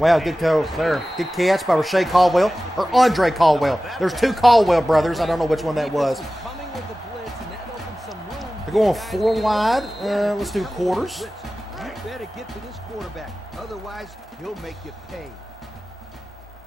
Wow, good go there. Good catch by Reche Caldwell or Andre Caldwell. There's two Caldwell brothers. I don't know which one that was. Coming with the blitz, and that opens some room. They're going four wide. Uh, let's do quarters. You better get to this quarterback. Otherwise, he'll make you pay.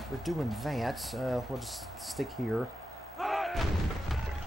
we're doing that, uh, we'll just stick here.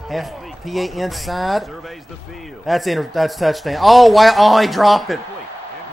Half PA inside. Surveys the. That's inter- that's touchdown. Oh wow! Oh, he dropped it.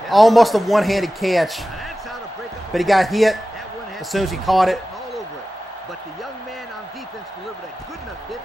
Almost a one-handed catch, Now that's how to break up a but he got hit. That one has as soon as he caught it. All over it. But the young man on defense delivered a good enough hit.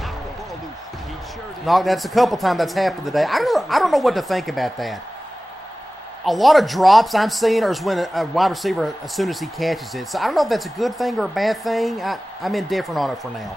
Knocked the ball loose. He sure did. No, that's a couple times that's happened today. I don't I don't know what to think about that. A lot of drops I'm seeing are when a, a wide receiver as soon as he catches it. So I don't know if that's a good thing or a bad thing. I, I'm indifferent on it for now.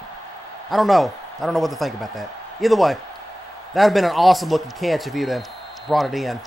I don't know. I don't know what to think about that. Either way, that would have been an awesome looking catch if you'd have brought it in.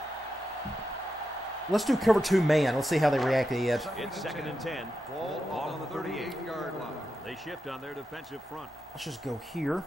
Let's do cover two man. Let's see how they react to it. It's second and 10. Ball, on the 38-yard line. They shift on their defensive front. Let's just go here.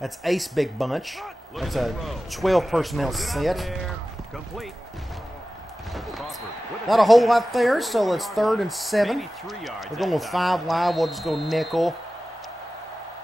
That's Ace Big Bunch. That's a 12 personnel set. Complete. Not a whole lot there, so it's third and seven. We're going with five wide. We'll just go nickel.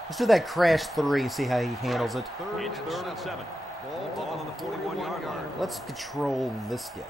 Let's do that crash three and see how he handles it. It's third and seven. Ball on the 41-yard line. Let's control this guy.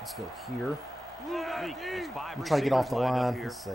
Let's go here. I'm trying to get off the line. Let's see.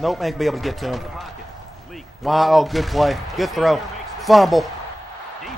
Nope, ain't be able to get to him. Wow, oh, good play. Good throw. Fumble.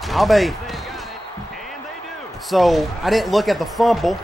I'll be. They got it, and they do. So I didn't look at the fumble.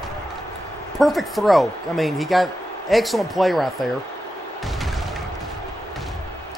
Perfect throw. I mean, he got excellent play right there.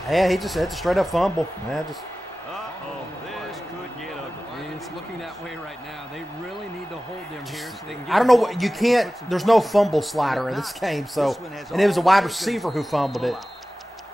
Yeah, he just it's a straight up fumble. Yeah, just Uh-oh, this could get ugly. It's looking that way right now. They really need to hold them here so they can get I don't know what you can't. and put some There's no fumble slider in this game, so This one has and it was a wide receiver who fumbled it.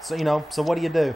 So you know, so what do you do?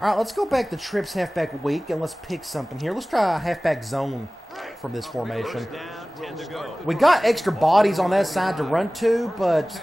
All right, let's go back to trips halfback week and let's pick something here. Let's try a halfback zone from this formation. Down, 10 to go. We got extra bodies on that side to run to, but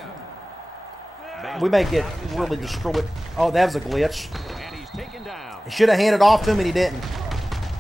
we may get really destroyed. Oh, that was a glitch. And he's taken down. He should have handed off to him, and he didn't.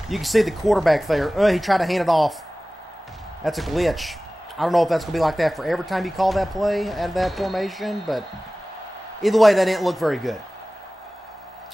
You can see the quarterback there. Uh, he tried to hand it off. That's a glitch. I don't know if that's going to be like that for every time you call that play out of that formation, but either way, that didn't look very good.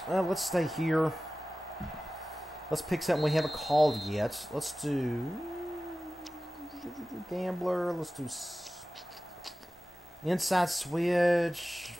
Uh, let's stay here. Let's pick something we haven't called yet. Let's do gambler. Let's do inside switch.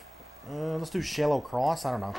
Uh, let's do shallow cross. I don't know.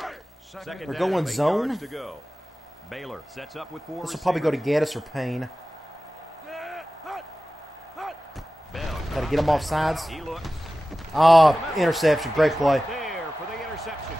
Second We're going zone? to go. Baylor sets up with four This will probably go to. Gaddis or Payne. Got to get him off sides. Looks Oh, interception. Great play. there for the interception.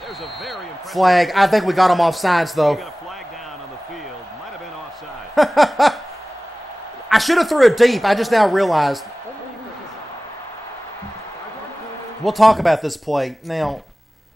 There's a very impressive Flag. I think we got him off sides, though. got a flag down on the field. Might have been offside. I should have threw it deep. I just now realized. We'll talk about this play. Now,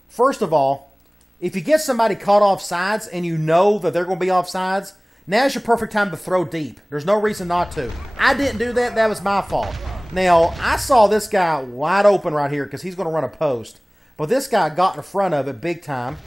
first of all, if you get somebody caught off sides and you know that they're going to be off sides, now's your perfect time to throw deep. There's no reason not to. I didn't do that. That was my fault. Now, I saw this guy wide open right here because he's going to run a post. But this guy got in front of it big time.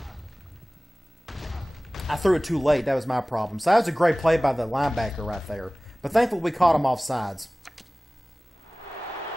I threw it too late. That was my problem. So that was a great play by the linebacker right there. But thankfully we caught him off sides.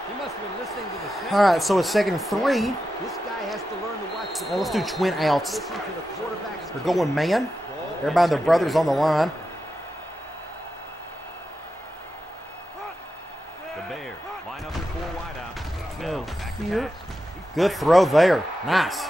He must have been listening to the All right, so it's second and three. This guy has to learn to watch the Now let's do twin outs. listen to the quarterback's We're going man. Everybody and their brothers on the line. The Bears line up with four wide out. Bell back to here. Good throw there. Nice.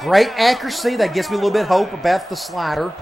Great accuracy. That gives me a little bit of hope about the slider.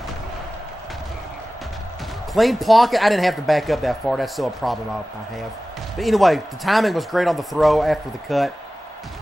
Clean pocket. I didn't have to back up that far. That's still a problem I have. But anyway, the timing was great on the throw after the cut.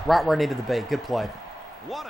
Right where I needed to be. Good play.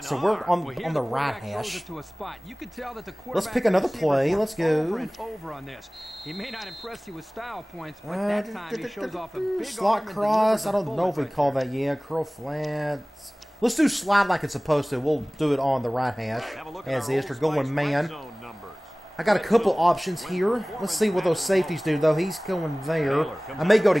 So we're on, Well, on the right quarterback throws hash. to a spot. You could tell that the Let's pick another play. Let's go. Over on this. He may not impress you with style points, but Uh, that time he shows off a big slot cross. I don't know if we call that Yeah, Curl flats. Let's do slide like it's supposed to. We'll do it on the right hash Have a look at as is. They're going man. red zone numbers. I got a couple options here. Let's see what those safeties do, though. He's going there. I may go to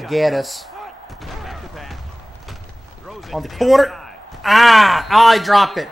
Gaddis. Back to pass. Throws it On the corner. Ah! I dropped it.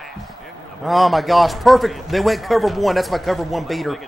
Oh, my gosh. Perfect. They went cover one. That's my cover one beater.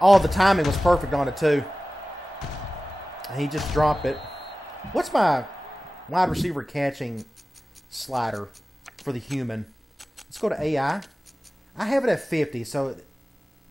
Oh, the timing was perfect on it, too. He just dropped it. What's my wide receiver catching slider for the human? Let's go to AI. I have it at 50, so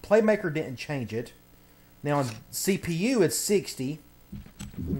Playmaker didn't change it. Now on CPU, it's 60.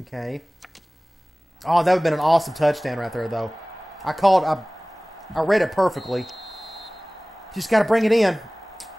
Okay. Oh, that would have been an awesome touchdown right there, though. I called. I, I read it perfectly. Just got to bring it in.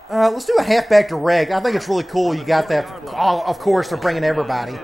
Uh, let's do a halfback direct. I think it's really cool. You got that. Oh, of course, they're bringing everybody.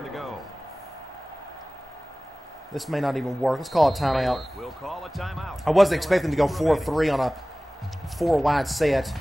Ten to go. This may not even work. Let's call it timeout. We'll call a timeout. I wasn't expecting to go 4-3 on a four-wide set. So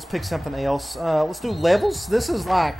let's pick something else. Uh, let's do levels. This is like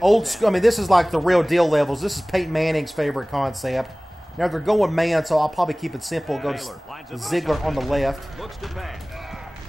old school. I mean, this is like the real deal levels. This is Peyton Manning's favorite concept. Now they're going man, so I'll probably keep it simple. Go to Zeigler on the left. Looks to pass.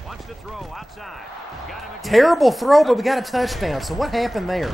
Wants to throw outside. Got him again. Terrible throw, but we got a touchdown. So what happened there?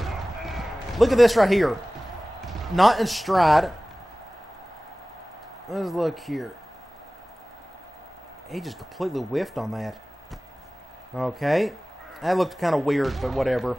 Look at this right here. Not in stride. Let's look here. He just completely whiffed on that. Okay. That looked kind of weird, but whatever.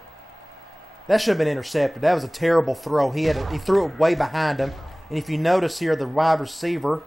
That should have been intercepted. That was a terrible throw. He had he threw it way behind him. And if you notice here, the wide receiver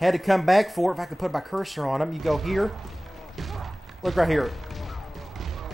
had to come back for it. If I could put my cursor on him, you go here. Look right here.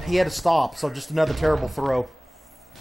He had to stop, so just another terrible throw.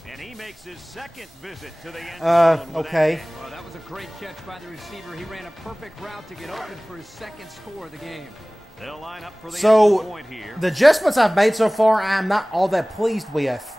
And he makes his second visit to the end Uh, zone. with okay. Well, that was a great catch by the receiver. He ran a perfect route to get open for his second score of the game. They'll line up for the So, point here. the adjustments I've made so far, I'm not all that pleased with.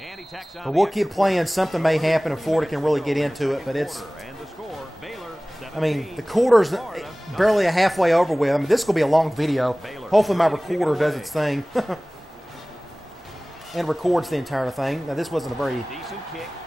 And he tacks on But we'll keep playing. Something may happen, and Florida can really get into it. But it's, I mean, the quarter's barely a halfway over with. I mean, this to be a long video. Hopefully, my recorder does its thing and records the entire thing. Now, this wasn't a very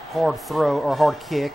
hard throw or hard kick.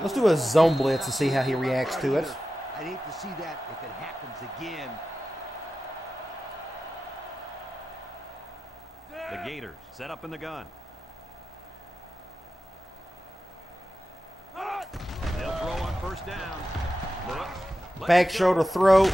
Let's do a zone blitz and see how he reacts to it. Hate to see that if it happens again. The Gators set up in the gun. They'll throw on first down. Looks. Back shoulder throw.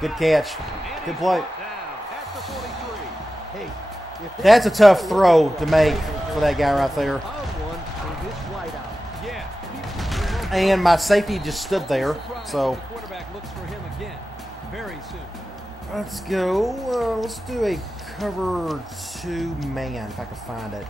Good catch. Good play. brought Down at the 43. Hey, That's a tough throw to make for that guy right there. found one in this wideout. Yeah. And my safety just stood there. So quarterback looks for him again very soon. let's go. Uh, let's do a cover two man if I can find it.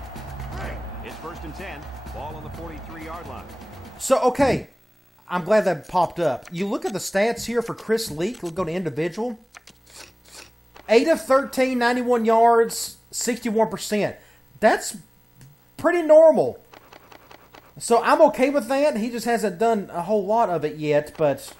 It's first and 10. Ball on the 43 yard line. So okay, I'm glad that popped up. You look at the stats here for Chris Leak. We'll go to individual. 8 of 13, 91 yards, 61%. That's pretty normal. So I'm okay with that. He just hasn't done a whole lot of it yet, but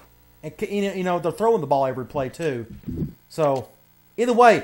and c- you know, you know they're throwing the ball every play too. So either way,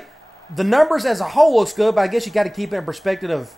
the numbers as a whole looks good, but I guess you got to keep it in perspective of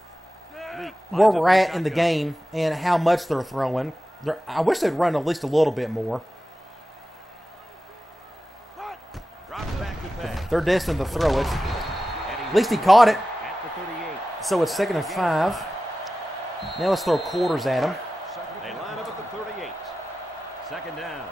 where we're at in the game and how much they're throwing. They're, I wish they'd run at least a little bit more. Drops back to pass. They're destined to throw it. At least he caught it. At the 38. So it's second and five. Now let's throw quarters at him. They line up at the 38. Second down.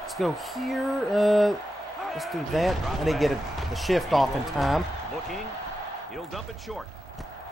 Let's go here. Uh, let's do that. I didn't get it, the shift off in time. Looking. He'll dump it short.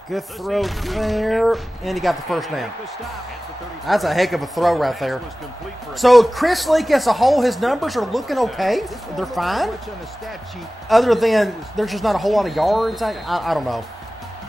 Good throw there. And he got the first down. Make the stop at the 33. That's a heck of a throw right there. Pass was complete for a So Chris Leak as a whole, his numbers are looking okay. They're fine. What's on the stat sheet? Other than there's just not a whole lot of yards. I, I, I don't know.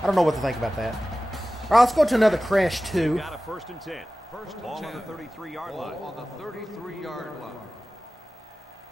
I don't know what to think about that. All right, let's go to another crash two. Got a first and 10. First ball on the 33 yard line. On the 33-yard line. They line up in the shotgun.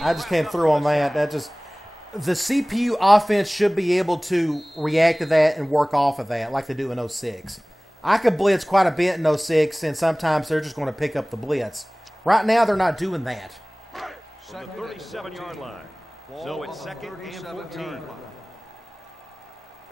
I just came through on that. That just the CPU offense should be able to react to that and work off of that like they do in 06. I could blitz quite a bit in 06, and sometimes they're just going to pick up the blitz. Right now, they're not doing that. From the 37 yard line. So it's second and 14.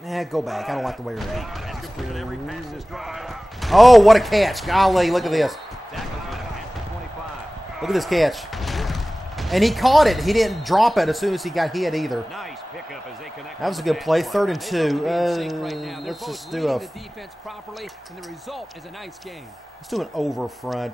Eh, go back. I don't like the way you're at. That's completed every pass this drive. Oh, what a catch. Golly, look at this. Tackles it at the 25. Look at this catch. And he caught it. He didn't drop it as soon as he got hit either. Nice pickup as they connect. That was a good play. pass Third and two. Uh, right. They're let's both just do a the defense properly, and the result is a nice game. let's do an over front.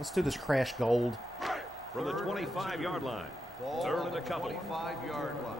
Let's do this crash gold. From the 25 yard line. Ball Third and a couple. 25-yard line.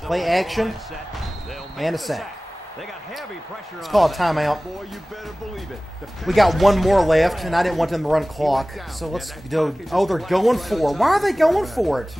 Play action. Set. They'll make And a the sack. They got heavy pressure Let's on call a timeout. Boy, you better believe it. We got one more left, and I didn't want them to run clock. So let's go. Oh, they're going for it. Why are they going for it?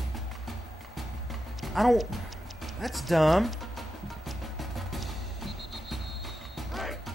I don't. That's dumb.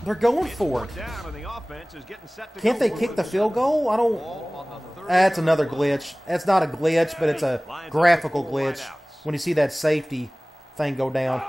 They're going for it. Down and the offense is getting set to Can't they kick the field goal? I don't. That's another glitch. That's not a glitch, but it's a graphical glitch when you see that safety thing go down.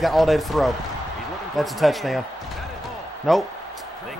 Back to back. He's got all day to throw. He's looking for That's a touchdown. Got it all. Nope.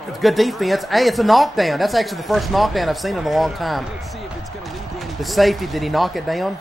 It's good defense. Hey, it's a knockdown. That's actually the first knockdown I've seen in a long time. Let's see if it's going to lead to any The safety, did he knock it down?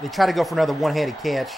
They try to go for another one-handed catch.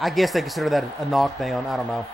I guess they consider that a knockdown. I don't know.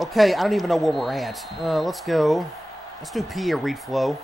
Okay, I don't even know where we're at. Uh, let's go. Let's do PA read flow.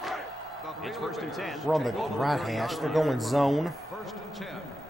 It's first and ten. We're on the right hash. They're going zone.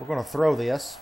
We're going to throw this.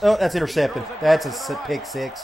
Oh, that's intercepted. That's a pick six.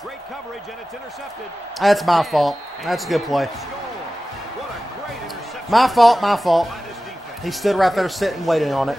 That's my fault. That's a good play. My fault, my fault. He stood right there sitting, waiting on it.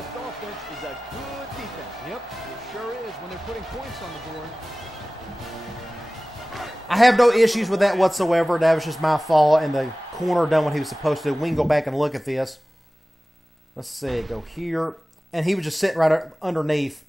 I have no issues with that whatsoever. That was just my fault, and the corner done what he was supposed to. We can go back and look at this. Let's see. Go here, and he was just sitting right underneath.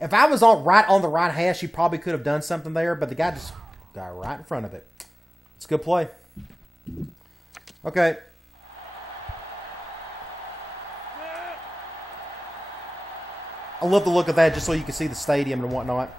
If I was on right on the right hash, he probably could have done something there, but the guy just got right in front of it. It's a good play. Okay. I love the look of that, just so you can see the stadium and whatnot.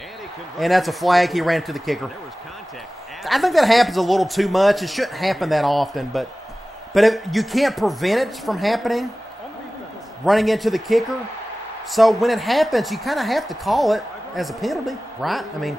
And, he converts And that's a flag. He ran to the kicker. There was contact. I think that happens a little too much. It shouldn't happen that often, but but if, you can't prevent it from happening. Running into the kicker, so when it happens, you kind of have to call it as a penalty, right? I mean,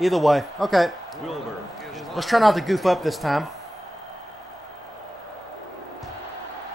either way. Okay, let's try not to goof up this time.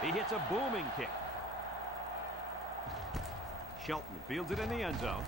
He hits a booming fields it in the end zone.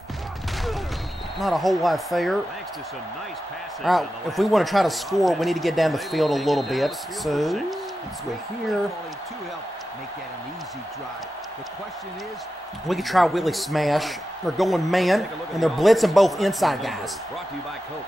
Not a whole lot there. Thanks to some nice passing. All on right, the if we want to try to score, we need to get down the field a little bit. So let's go here. Calling to help make that an easy drive. The question is, We could try Willie smash. They're going man, and they're blitzing both inside guys. Brought to you by Coke.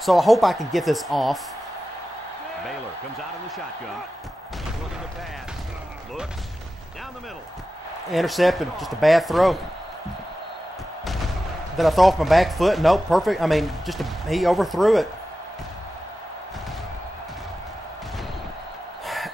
So I hope I can get this off. Baylor comes out in the shotgun. Looking to pass. Looks down the middle. Intercepted. Just a bad throw. Did I throw off my back foot? Nope. Perfect. I mean, just a, he overthrew it.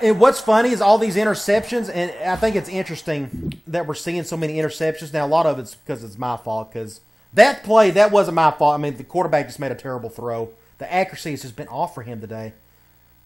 And what's funny is all these interceptions, and I think it's interesting that we're seeing so many interceptions. Now, a lot of it's because it's my fault, because that play, that wasn't my fault. I mean, the quarterback just made a terrible throw. The accuracy has just been off for him today.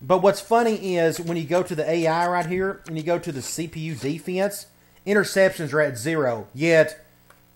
But what's funny is when you go to the AI right here and you go to the CPU defense, interceptions are at zero. Yet,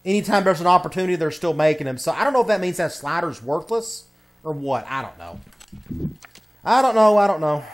anytime there's an opportunity, they're still making them. So I don't know if that means that slider's worthless or what. I don't know. I don't know. I don't know.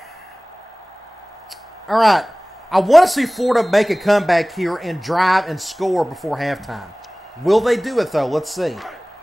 All right. I want to see Florida make a comeback here and drive and score before halftime. Will they do it, though? Let's see.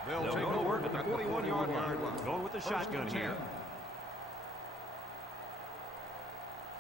They'll take at the at the 41-yard 41-yard line. Going with the shotgun here.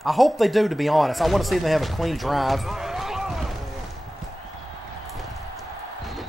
I hope they do, to be honest. I want to see them have a clean drive.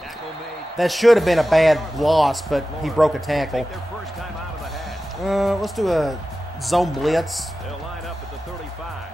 Tackle made. That should have been a bad loss, but he broke a tackle. Their first time out of the half. Uh, let's do a zone blitz. They'll line up at the 35.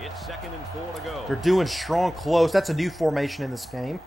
It's second and four to go. They're doing strong close. That's a new formation in this game.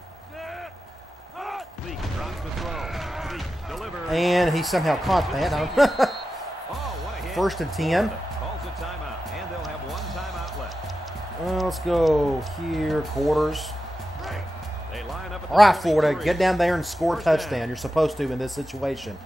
Leak drops the throw. Leak delivers. And he somehow caught that. Oh, what a hit. First and 10. Calls a timeout, and they'll have one timeout left. Uh, let's go here, quarters. All right, Florida, get down there and score a touchdown. You're supposed to in this situation.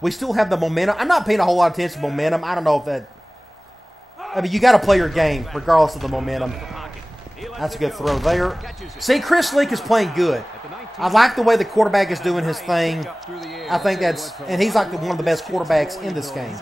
We still have the momentum. I'm not paying a whole lot of attention to momentum. I don't know if that. I mean, you got to play your game regardless of the momentum. The pocket. He lets That's a good throw there. See, Chris Leak is playing good. At the 19. I like the way the quarterback is doing his thing. Up through the air. I think that's, and he's like the, one of the best quarterbacks in this game.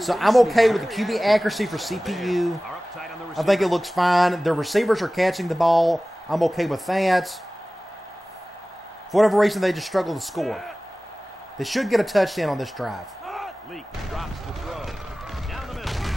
So I'm okay with the QB accuracy for CPU. Are up tight on the I think it looks fine. The receivers are catching the ball. I'm okay with that. For whatever reason, they just struggle to score. They should get a touchdown on this drive. Leak drops the throw.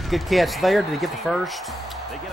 Good catch there. Did he get the first?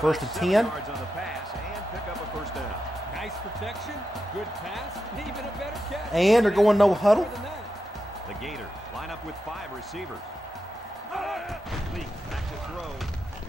First and 10. yards on the pass and a first down. Nice protection, good pass, and even a better catch. And they're going no huddle. More than that. The Gators line up with five receivers. Lee back to throw.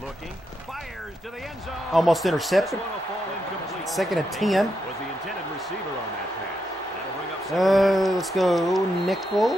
Looking. Fires to the end zone. Almost This intercepted. one will fall incomplete. Second and 10. Was the intended receiver on that pass. That'll bring up second Uh, let's go nickel,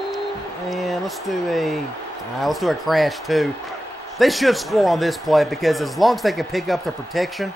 and let's do a uh, let's do a crash too. They should score on this play because as long as they can pick up the protection,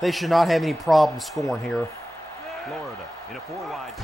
they should not have any problem scoring here. Florida in a four wide.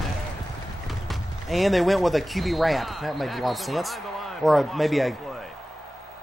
And they went with a QB wrap. That made a lot of sense, or a, maybe a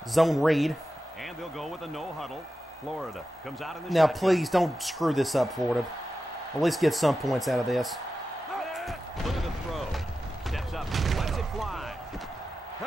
zone read. And they'll go with a no huddle. Florida comes out in the Now, please don't screw this up, Florida. At least get some points out of this.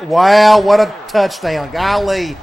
Wow, what a touchdown. Golly.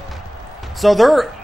So they're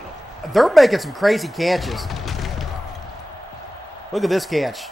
they're making some crazy catches. Look at this catch.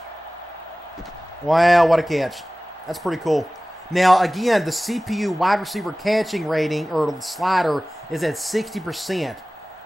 Wow, what a catch. That's pretty cool. Now, again, the CPU wide receiver catching rating or slider is at 60%.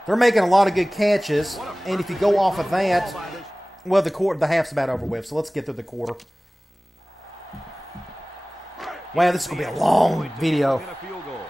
They're making a lot of good catches, and if you go off of that, well, the quarter, the half's about over with, so let's get through the quarter. Wow, this is going to be a long video. And a field goal.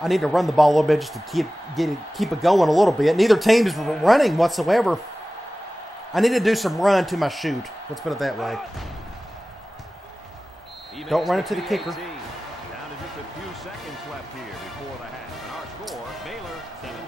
I need to run the ball a little bit just to keep get it, keep it going a little bit. Neither team is running whatsoever. I need to do some run to my shoot. Let's put it that way. Don't run into the kicker. Down to just a few seconds left here before the half. And our score, Baylor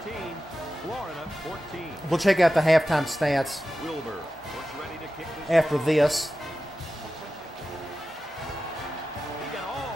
17, Florida 14. We'll check out the halftime stats Wilbur looks ready to kick this. after this.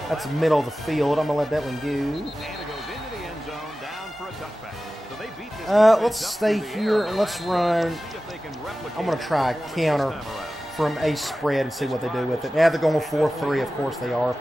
That's the middle of the field. I'm gonna let that one go. And it goes into the end zone, down for a touchback. So they beat this Uh, let's stay here and let's run- drive. See if they can replicate I'm gonna try a counter this time around. from a spread and see what they do with it. Now they're going 4-3. Of course they are.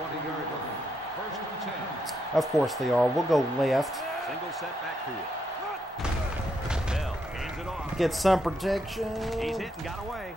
Of course they are. We'll go left. Single set backfield. Bell hands it off. Get some protection. He's hit and got away.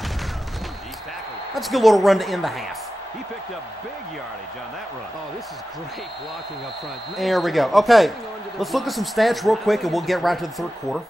He's tackled. That's a good little run to end the half. He picked up big yardage on that run. Oh, this is great blocking up front. Nice There we go. Okay, holding on to the let's look at some stats real quick, and we'll get right to the third quarter.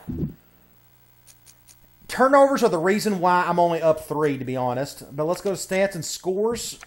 Turnovers are the reason why I'm only up three, to be honest. But let's go to stats and scores.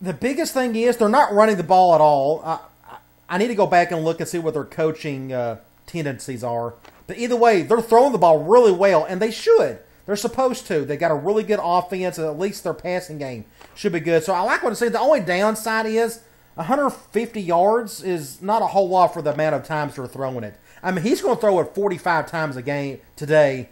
The biggest thing is they're not running the ball at all. I, I, I need to go back and look and see what their coaching uh, tendencies are. But either way, they're throwing the ball really well, and they should. They're supposed to. They got a really good offense, and at least their passing game should be good. So I like what I see. The only downside is 150 yards is not a whole lot for the amount of times they're throwing it. I mean, he's going to throw it 45 times a game today,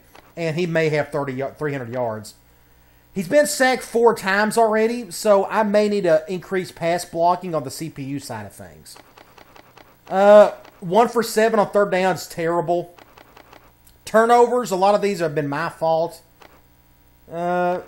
and he may have 30, 300 yards. He's been sacked four times already, so I may need to increase pass blocking on the CPU side of things. Uh, one for seven on third down is terrible. Turnovers, a lot of these have been my fault. Uh,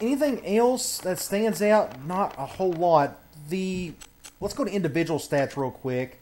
anything else that stands out? Not a whole lot. The let's go to individual stats real quick.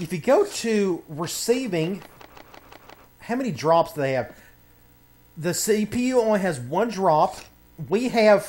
If you go to receiving, how many drops do they have? The CPU only has one drop. We have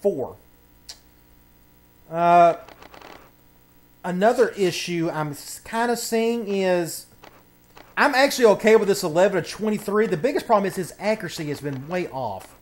four. Uh, another issue I'm kind of seeing is I'm actually okay with this 11 to 23. The biggest problem is his accuracy has been way off.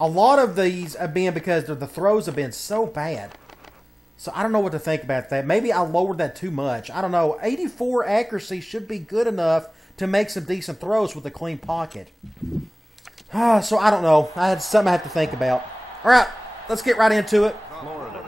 A lot of these have been because the throws have been so bad. So I don't know what to think about that. Maybe I lowered that too much. I don't know. 84 accuracy should be good enough to make some decent throws with a clean pocket. Ah, so I don't know. I had something I have to think about. All right, let's get right into it.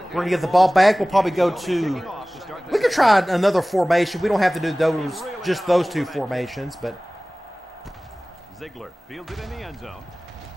We're gonna get the ball back. We'll probably go to. We could try another formation. We don't have to do those just those two formations, but Zeigler fields it in the end zone.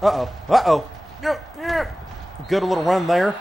uh oh, uh oh. Good little run there.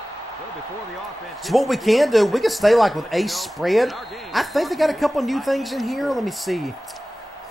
So the what we can do, we can stay like with ace spread. I think they got a couple new things in here. Let me see.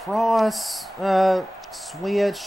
Cross, uh, switch.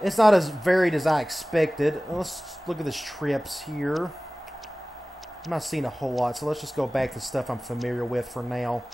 It's not as varied as I expected. Let's look at this trips here. I'm not seeing a whole lot, so let's just go back to stuff I'm familiar with for now.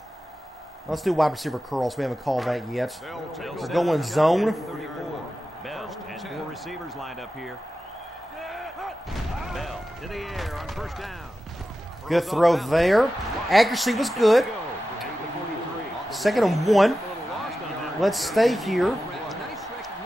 Let's do wide receiver curls. We haven't called that yet. We're going zone. 34. Bell has four receivers lined up here. Bell to the air on first down. Good throw there. Accuracy was good. Second and one. Let's stay here.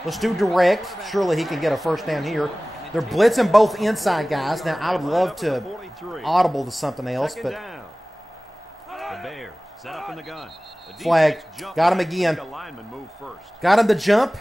Let's do direct. Surely he can get a first down here. They're blitzing both inside guys. Now, I would love to audible to something else, but down. The Bears set up in the gun. The Flag. Got him again. The lineman moved first. got him to jump.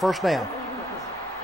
First down.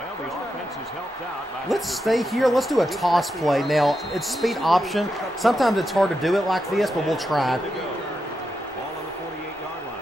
Well, the offense is helped out by Let's stay here. Let's do a toss play. Now, it's speed option. Sometimes it's hard to do it like this, but we'll try. Ball on the 48-yard line.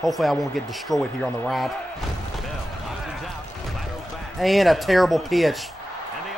Hopefully, I won't get destroyed here on the right. And a terrible pitch.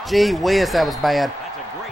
Gee whiz, that was bad.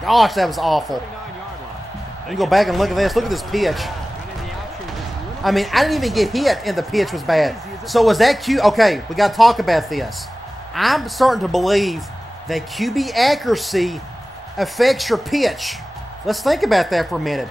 Gosh, that was awful. 39-yard. You go back and look at this. Look at this pitch. I mean, I didn't even get hit, and the pitch was bad. So was that cute? Okay, we got to talk about this. I'm starting to believe that QB accuracy affects your pitch. Let's think about that for a minute.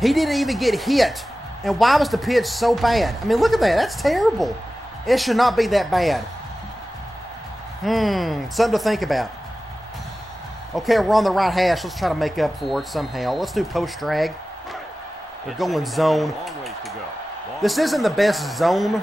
He didn't even get hit, and why was the pitch so bad? I mean, look at that. That's terrible. It should not be that bad. Hmm, something to think about. Okay, we're on the right hash. Let's try to make up for it somehow. Let's do post drag. They're going zone. Long ways to go. Ball This isn't the best zone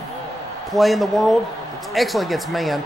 play in the world. It's excellent against man.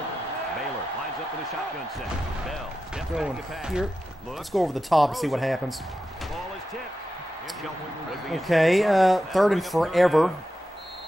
Going back to pass. here. Let's go over the top and see what happens. Ball is tipped. And Shelton would be Okay, uh, third and forever.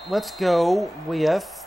Let's go with.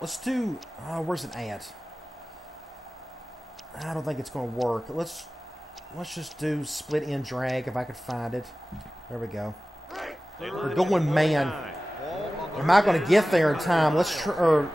Let's do. Uh, where's it at? I don't think it's going to work. Let's let's just do split end drag if I could find it. There we go. We're going man. Am I going to get there in time? Let's try. Or,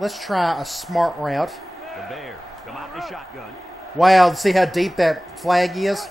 let's try a smart route. The Bears come out in the shotgun. Wow, see how deep that flag is?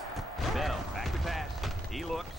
Bell back to pass. He looks.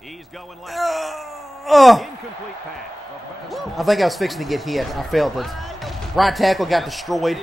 He's going left. Ugh. Incomplete pass. I think I was fixing to get hit. I felt it. Right tackle got destroyed.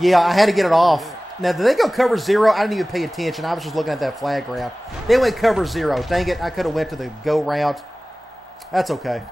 Yeah, I had to get it off. Now, did they go cover zero? I didn't even pay attention. I was just looking at that flag route. They went cover zero. Dang it, I could have went to the go route. That's okay.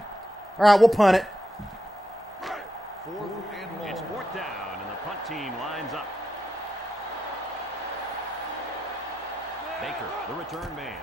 All right, we'll punt it. Fourth and long. It's fourth down, and the punt team lines up. Baker, the return man.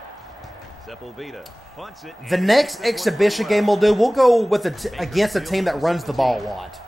Sepulveda punts it. The next takes this one exhibition game well. do, we'll go with a t- against a team that runs the ball a lot.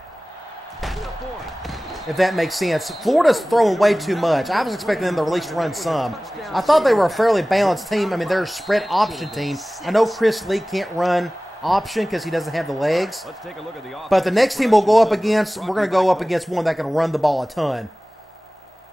If that makes sense. Florida's throwing way too much. I was expecting them to at least run some. I thought they were a fairly balanced team. I mean, they're a spread option team. I know Chris Leak can't run option because he doesn't have the legs. Let's take a look at the But the next team we'll go up against, we're going to go up against one that can run the ball a ton.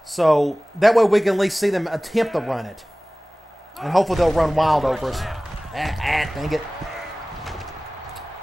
So that way we can at least see them attempt to run it. And hopefully they'll run wild over us. Ah, ah, dang it.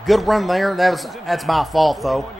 Good run there. That was that's my fault though.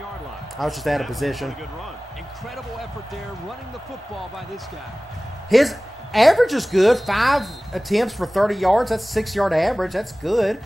I was just out of position. Good run. Incredible effort there running the football by this guy. His average is good. Five attempts for 30 yards. That's six yard average. That's good.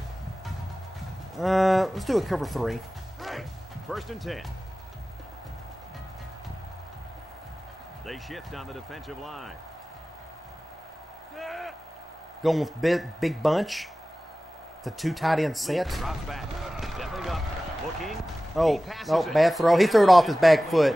Uh, let's do a cover three. First and ten. They shift on the defensive line. Going with big, big bunch. The two tight end set. Drops back. Stepping up. Looking. Oh, He oh, bad throw. He threw it off his back foot.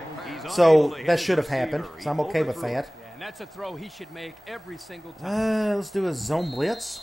So unable to hit that should have happened. So I'm okay with that. And that's a throw he should make every single time. Uh, let's do a zone blitz.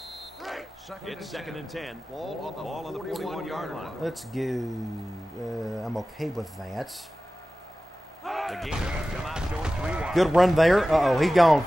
It's second and ten. Ball on the Ball on the 41 yard line. Let's go. Uh, I'm okay with that. The Gators come out showing three wide. Good run there. Uh oh, he gone.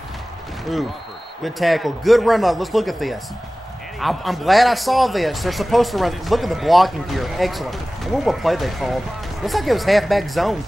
Ooh, good tackle. Good run. Uh, Let's look at this. I'm, I'm glad I saw this. They're supposed to run. Look at the blocking here. Excellent. I wonder what play they called. Looks like it was halfback zone.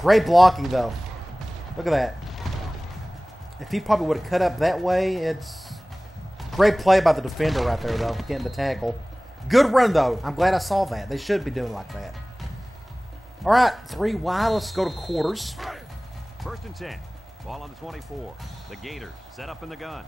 Great blocking though. Look at that. If he probably would have cut up that way, it's great play by the defender right there though, getting the tackle. Good run though. I'm glad I saw that. They should be doing like that. All right, three wide. Let's go to quarters. First and ten. Ball on the 24. The Gators set up in the gun.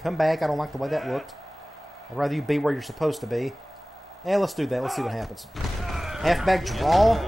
Come back. I don't like the way that looked. I'd rather you be where you're supposed to be. Yeah, let's do that. Let's see what happens. Halfback draw.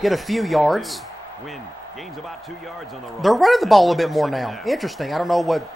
Get a few yards. Win. Gains about two yards on the run. They're running the ball a little bit more now. Interesting. I don't know what.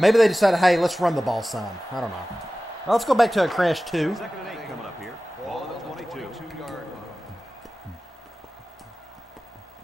Maybe they decided, hey, let's run the ball some. I don't know. Now let's go back to a crash two. Second and eight coming up here. Ball on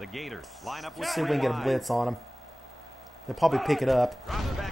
the 22. Gators line up with See if we can get a blitz on them. They'll probably pick it up.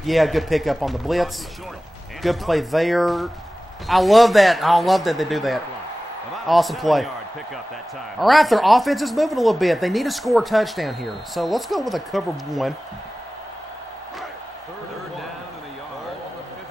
Yeah, good pickup on the blitz. Good play there. I love that. I love that they do that. Awesome play. seven-yard pickup that time. All right, their offense is moving a little bit. They need to score a touchdown here. So let's go with a cover one. Third down and a yard.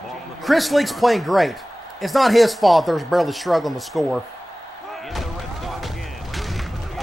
Ball on the Chris Leak's playing great. It's not his fault they're barely struggling to score.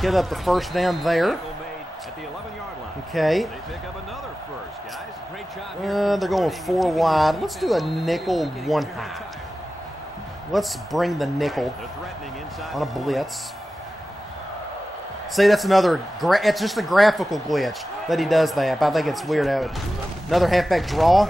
Get up the first down there. Tackle made at the 11-yard line. Okay. Uh, they're going four wide. Let's do a nickel one high. Let's bring the nickel on a blitz. See, that's another. It's just a graphical glitch that he does that. But I think it's weird. Another halfback draw.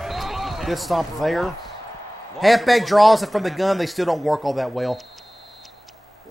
Good stop there. Halfback draws it from the gun. They still don't work all that well.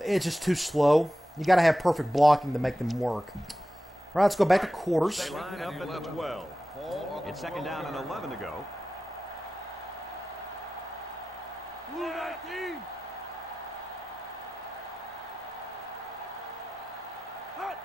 It's just too slow. You got to have perfect blocking to make them work. All right, let's go back to quarters. They line up at the 12. It's second down and 11 to go.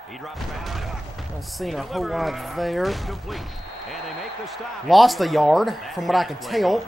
He drops back. I've seen a whole lot there. Complete. And they make the stop. Lost a yard, from what I can tell.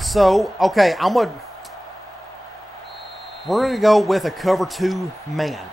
So, okay, I'm gonna. We're gonna go with a cover two man.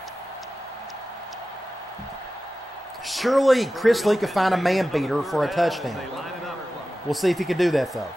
Surely Chris Leak could find a man beater for a touchdown. They line it up. We'll see if he can do that though.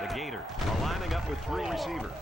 The Gators are lining up with three receivers.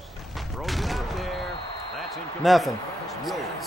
Throws it out there. That's incomplete. Nothing.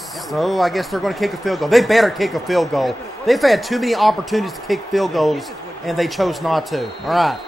So I guess they're going to kick a field goal. They better kick a field goal. They've had too many opportunities to kick field goals, and they chose not to. All right.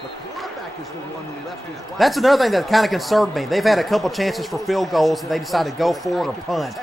That's another thing that kind of concerned me. They've had a couple chances for field goals, and they decided to go for it or punt.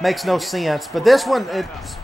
Makes no sense. But this one, it's,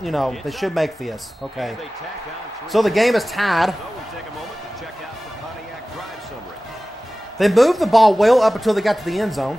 you know, they should make this. Okay. So the game is tied. They moved the ball well up until they got to the end zone.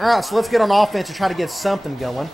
All right, so let's get on offense and try to get something going.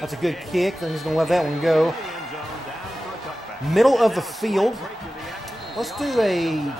That's a good kick. just going to let that one go. The end zone down for a touchback. Middle of the field. Break to the action. Let's do a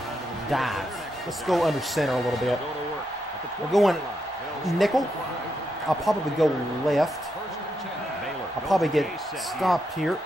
dive. Let's go under center a little bit. Go to work. At the We're going nickel. I'll probably go left. I'll probably get stopped here.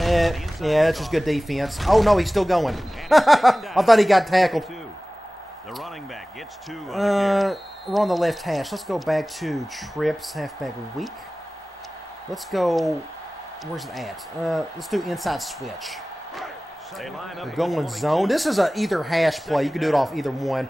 Eh, yeah, that's just good defense. Oh no, he's still going. I thought he got tackled. The running back gets two Uh, we're on the left hash. Let's go back to trips halfback weak. Let's go. Where's it at? Uh, let's do inside switch. line up We're the going zone. This is a either hash play. You can do it off either one.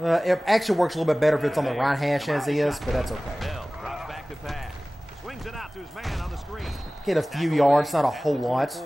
Uh, it actually works a little bit better if it's on the right hash as is, but that's okay. Bell drops back to pass. Swings it out to his man on the screen. Get a few yards, not a whole lot.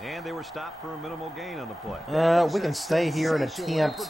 And they were stopped for a minimal gain on the play. Uh, we can stay here and attempt.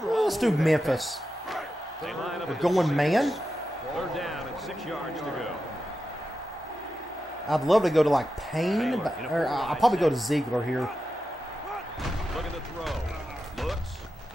Well, all let's do Memphis. They line up We're going six. man. Third down and six yards to go. I'd love to go to like Payne, but, or I'll probably go to Zeigler here. Looking to throw. Looks.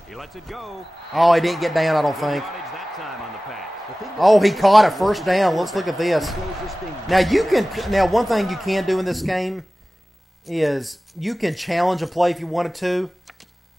He lets it go. Oh, he didn't get down, I don't think. That time on the pass. The thing that Oh, he caught it first down. Let's look at this. close this thing Now you can. Now one thing you can do in this game is you can challenge a play if you wanted to.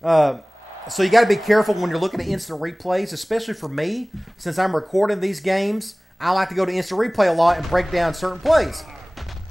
Uh, so you got to be careful when you're looking at instant replays, especially for me, since I'm recording these games. I like to go to instant replay a lot and break down certain plays.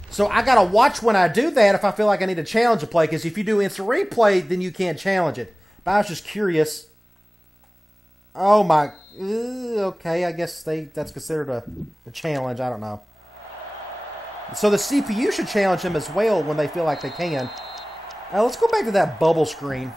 So I got to watch when I do that if I feel like I need to challenge a play, because if you do instant replay, then you can't challenge it. But I was just curious. Oh my. uh, Okay, I guess they that's considered a, a challenge. I don't know. So the CPU should challenge them as well when they feel like they can. Uh, let's go back to that bubble screen.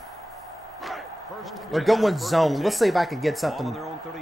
We're going zone. Let's see if I can get something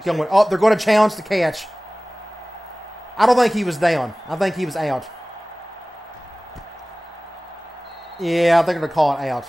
going. Oh, they're going to challenge the catch. I don't think he was down. I think he was out. Yeah, I think they're going to call it out.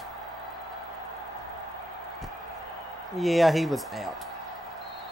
Yeah, he was out.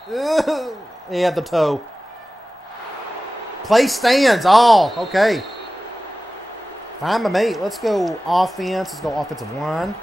yeah, the toe. Play stands. Oh, okay. Fine by me. Let's go offense. Let's go offensive line.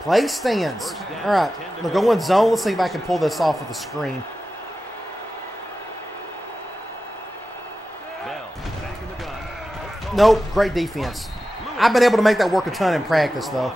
Play stands. All right. We're going zone. Let's see if I can pull this off with the screen. Nope. Great defense. I've been able to make that work a ton in practice, though.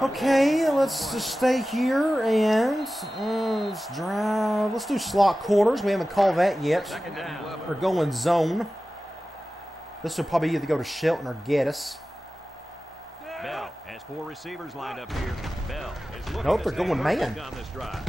Okay, let's just stay here and uh, let's drive. Let's do slot quarters. We haven't called that yet. We're going zone. This will probably either go to Shelton or Gaddis. Bell has four receivers lined up here. Bell is looking Nope, they're going man. on this drive.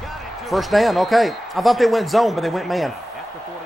Got it First down. Okay, I thought they went zone, but they went man. At the 48.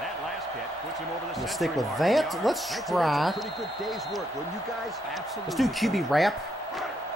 That last catch puts him over the Let's stick with that. Let's I'd say that's try. a pretty good day's work, wouldn't you guys? Let's do QB wrap.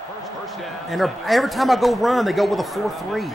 First, first down. And every time I go run, they go with a 4-3.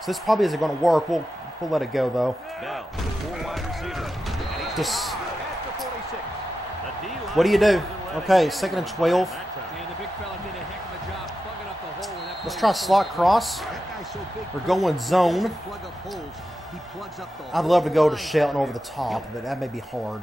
So this probably isn't going to work. We'll we'll let it go though. Bell with four wide receivers. And he's Just at the 46. The D-line what do you do? doesn't let it Okay, second and 12. that time. And the big fella did a heck of a job plugging up the hole. when that Let's try slot cross. That guy's so big. We're going zone. Plug up holes. He plugs up the I'd love to go to Shelton over the top, but that may be hard.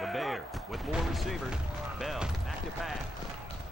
The Bears with more receivers. Bell back to pass.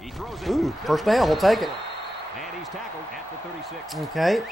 He throws it. Ooh, first down. We'll take it. And he's tackled at the 36. Okay.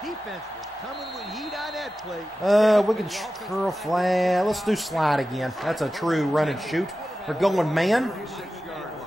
Defense was coming with heat on that play. Uh, we can curl flat. Let's do slide again. That's a true run and shoot. We're going man.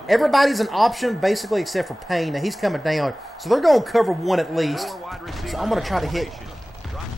Everybody's an option basically except for Payne. Now he's coming down, so they're going to cover one at least. Four wide receivers So I'm going to try to hit.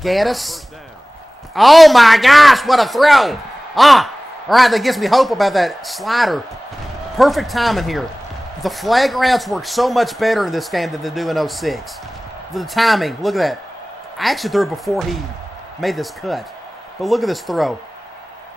Gaddis. Oh my gosh, what a throw! Ah, all right, that gives me hope about that slider. Perfect timing here. The flag routes work so much better in this game than they do in 06. The timing, look at that. I actually threw it before he made this cut. But look at this throw.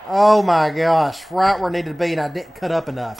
Oh my gosh, right where it needed to be, and I didn't cut up enough.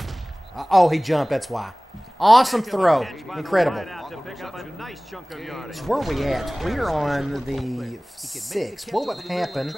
Uh, oh, he jumped, that's why. Awesome throw. Incredible. Out to pick up a nice chunk of yardage. Where are we at? We are on the six. What would happen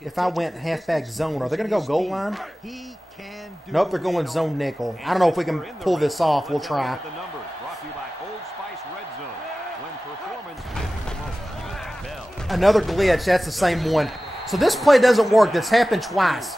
if I went halfback zone? Are they going to go goal line? He can do Nope, they're going zone nickel. I don't know if we can We're in the pull this off. We'll Let's take a look try. at the numbers. Brought to you by Old Spice Red Zone. When performance matters the most. Bell. Another glitch. That's the same one. So this play doesn't work. That's happened twice.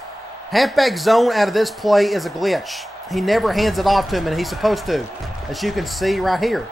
Halfback zone out of this play is a glitch. He never hands it off to him, and he's supposed to, as you can see right here.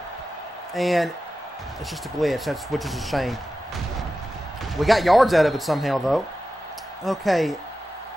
And it's just a glitch. That's which is a shame. We got yards out of it somehow, though. Okay,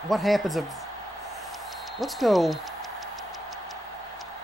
what happens if? Let's go.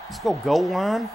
Let's go goal line.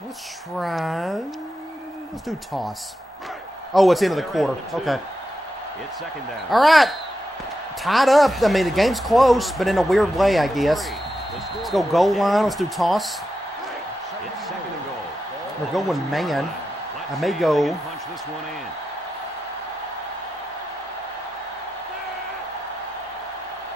Let's try. Let's do toss. Oh, it's into the quarter. Okay. It's second down. All right. Tied up. I mean, the game's close, but in a weird way, I guess. Let's go goal line. Let's do toss. We're going man. I may go-.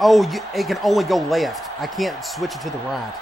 Oh, you, it can only go left. I can't switch it to the right.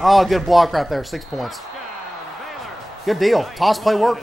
Oh, good block right there. Six points. Good deal. Toss play work.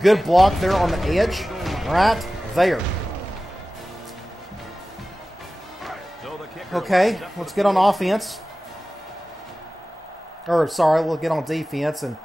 Good block there on the edge. Right there. So the kicker Okay, let's get on offense. Or, sorry, we'll get on defense. And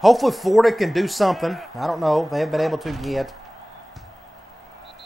hopefully Florida can do something. I don't know. They haven't been able to yet.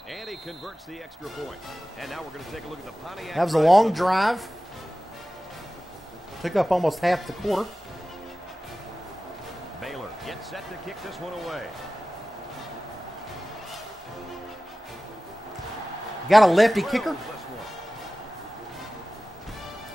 And he converts the extra point. And now we're going to take a look at the Pontiac. That was a long drive. Took up almost half the quarter. Baylor gets set to kick this one away. Got a lefty kicker. Throws this one.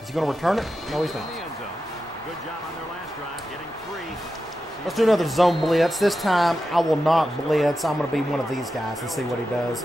Is he going to return it? No, he's not. the end zone. A good job on their last drive, getting three. Let's do another zone blitz. This time I will not blitz. I'm going to be one of these guys and see what he does.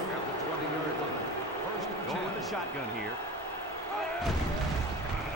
Going with the shotgun here.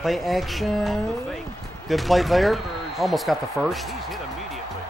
Play action. Good play there. Almost got the first. He's hit immediately.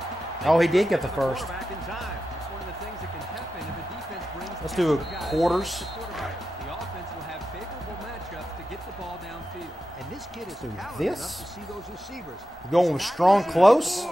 Oh, he did get the first. Quarterback in time. Receivers. We're going strong close.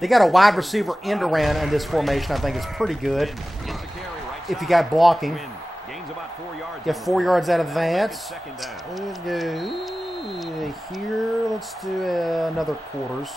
They got a wide receiver end around in this formation. I think is pretty good. Gets a carry right If you got blocking. Win. Gains four yards. Get on four yards out of That'll make that. it Second down. Let's do here. Let's do uh, another quarters.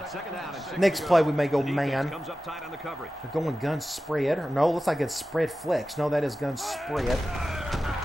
It's second down and six Next play we may go man. Comes up tight on the coverage. We're going gun spread. Or no, looks like it's spread flex. No, that is gun spread.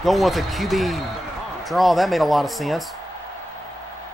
Going with a QB draw. That made a lot of sense.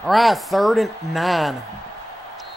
All right, third and nine.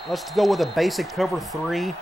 Let's go with a basic cover three.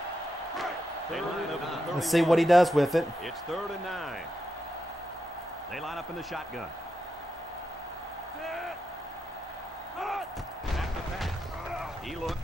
They line up the and see what he does with it. It's third and nine. They line up in the shotgun. Back to pass. He looks.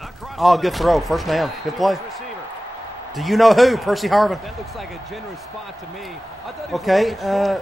Across Oh, good throw. First down. Good play. Do you know who? Percy Harvin. That looks like a generous spot to me. I thought he was a Okay, uh,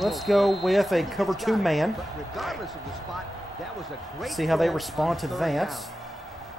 let's go with a cover two man. But regardless of the spot, that was a great See how they respond to third that.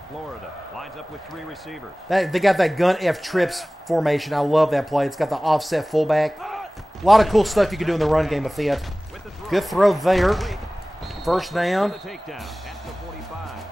Florida lines up with three receivers. That they got that gun F trips formation. I love that play. It's got the offset fullback. A lot of cool stuff you can do in the run game with it. The throw. Good throw there. First down. For the takedown at the 45.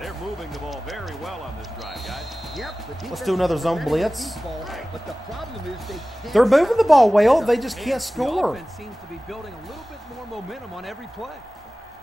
They're moving the ball very well on this drive, guys. Yep, the defense do another zone blitz. deep ball, but the problem is they can't They're moving the ball well. They just can't score. offense seems to be building a little bit more momentum on every play.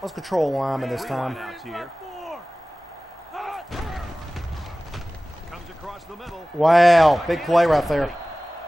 Let's control lineman this time. wideouts here. Comes across the middle. Wow, big play right there.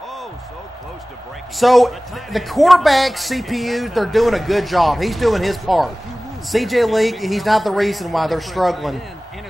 Oh, so close to breaking. So The tight the end quarterback CPU, they're doing a good job. He's doing his part. CJ League, he's not the reason why they're struggling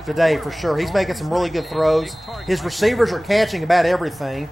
today for sure. He's making some really good throws. His receivers are catching about everything.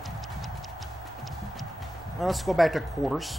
Well, let's go back to quarters.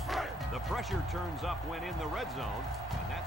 The pressure turns up when in the red zone,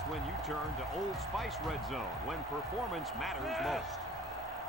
when you turn to Old Spice Red Zone when performance matters most.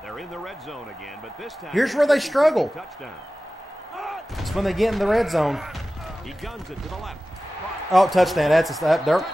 They're in the red zone again, but this time Here's where they struggle. Touchdown. It's when they get in the red zone. He guns it to the left. Oh, touchdown. That's a, that, there.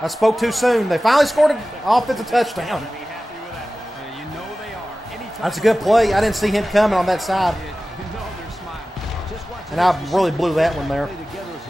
I spoke too soon. They finally scored an offensive touchdown. Be happy with that. You know they are. Anytime That's a good play. I didn't see him coming on that side. You know they're smiling. Just watch And I really blew that one there.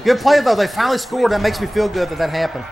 Good play, though. They finally scored. That makes me feel good that that happened.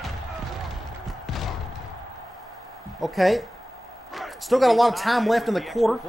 Okay. Still got a lot of time left in the quarter.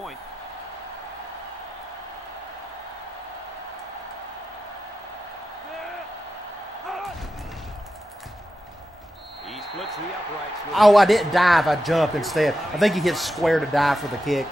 Oh, I didn't dive. I jumped instead. I think he hit square to dive for the kick.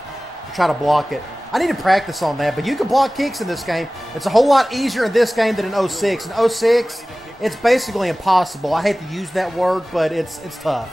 Try to block it. I need to practice on that, but you can block kicks in this game. It's a whole lot easier in this game than in 06. In 06, it's basically impossible. I hate to use that word, but it's it's tough.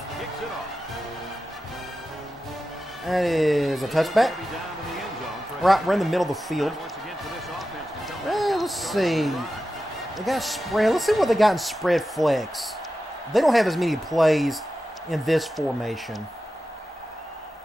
That is a touchback. Right, we're in the middle of the field. Uh, let's see. They got spread. Let's see what they got in spread flex. They don't have as many plays in this formation.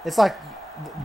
It's like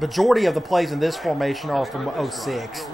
the majority of the plays in this formation are from 06. All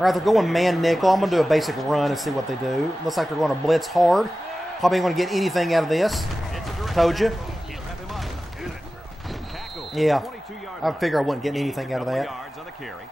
right, they're going man nickel. I'm going to do a basic run and see what they do. Looks like they're going to blitz hard. Probably going to get anything out of this. Told you. Can't wrap him up. Tackle. Yeah. I figure I wouldn't get anything out of that. Yards on the carry.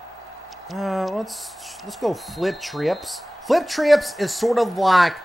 Uh, let's let's go flip trips. Flip trips is sort of like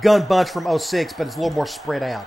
gun bunch from 06, but it's a little more spread out.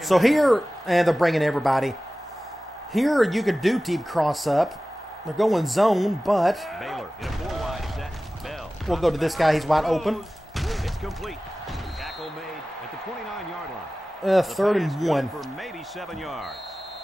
So here, and they're bringing everybody. Here you could do deep cross up. They're going zone, but Baylor in a four wide set. Bell. we'll go to this guy. He's wide open. It's complete. Tackle made at the 29 yard line. Uh, third and one. for maybe seven yards.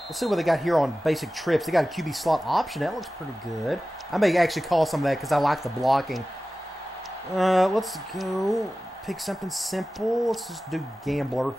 Let's see what they got here on basic trips. They got a QB slot option. That looks pretty good. I may actually call some of that because I like the blocking. Uh, let's go pick something simple. Let's just do gambler.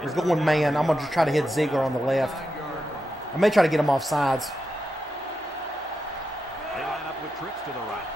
They're going man. I'm gonna try to hit Zeigler on the left. I may try to get him off sides. They line up with trips to the right.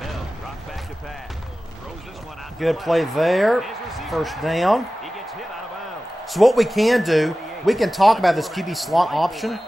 Bell drops back to pass. Throws this one out. to Good play there. First down. He gets hit out of bounds. So what we can do, we can talk about this QB slot option.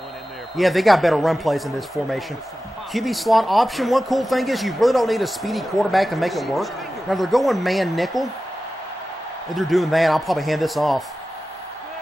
Yeah, they got better run plays in this formation. QB slot option. One cool thing is you really don't need a speedy quarterback to make it work. Now they're going man nickel. If they're doing that, I'll probably hand this off.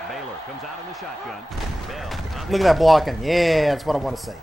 Baylor comes out in the shotgun. Bell Look at that blocking. Yeah, that's what I want to see.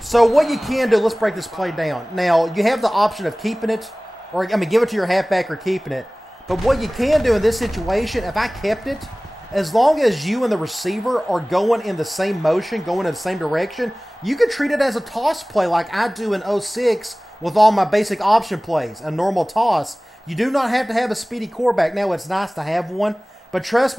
So what you can do, let's break this play down. Now you have the option of keeping it, or I mean, give it to your halfback or keeping it. But what you can do in this situation, if I kept it, as long as you and the receiver are going in the same motion, going in the same direction, you can treat it as a toss play like I do in 06 with all my basic option plays, a normal toss. You do not have to have a speedy quarterback. Now it's nice to have one, but trust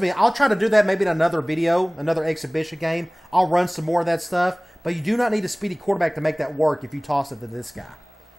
me, I'll try to do that maybe in another video, another exhibition game. I'll run some more of that stuff, but you do not need a speedy quarterback to make that work if you toss it to this guy.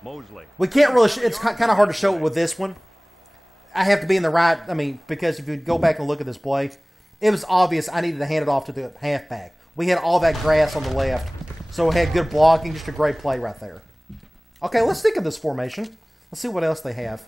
Mosley. We can't really. It's kind of hard to show it with this one. I have to be in the right. I mean, because if you go back and look at this play, it was obvious I needed to hand it off to the halfback. we had all that grass on the left. So we had good blocking, just a great play right there. Okay, let's think of this formation. Let's see what else they have.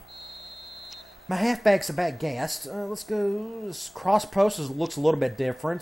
My halfback's about gassed. Uh, let's go. Cross post looks a little bit different.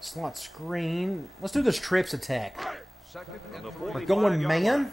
Slot screen. Let's do this trips attack. We're going man.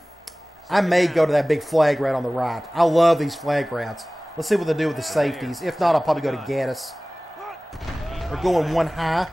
I may go to that big flag route on the right. I love these flag routes. Let's see what they do with the safeties. If not, I'll probably go to Gaddis. We're going one high.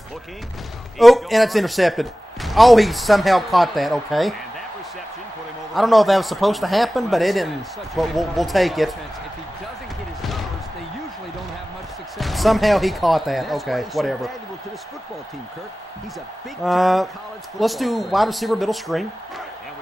Oh, and it's intercepted. Oh, he somehow caught that. Okay. And that reception put him over I don't know if that was supposed to happen, but it didn't. But we'll, we'll take it. If he doesn't get his numbers, they usually don't have much success. Somehow he caught that. Okay, whatever. valuable to this football team, Kirk. He's a big Uh, let's do wide receiver middle screen.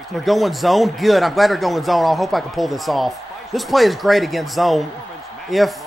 We're going zone. Good. I'm glad they're going zone. I hope I can pull this off. This play is great against zone. If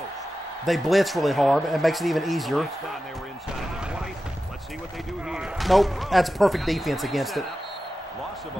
they blitz really hard, it makes it even easier. Last time they were inside the 20. Let's see what they do here. Nope, that's perfect defense against it.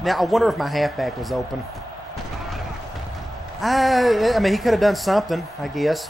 Now I wonder if my halfback was open. I, I mean, he could have done something, I guess.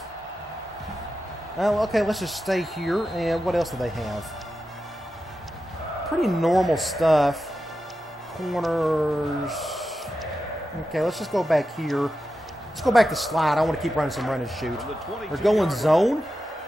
Well, okay, let's just stay here. And what else do they have? Pretty normal stuff. Corners. Okay, let's just go back here. Let's go back to slide. I want to keep running some run and shoot. From the 22 We're going zone.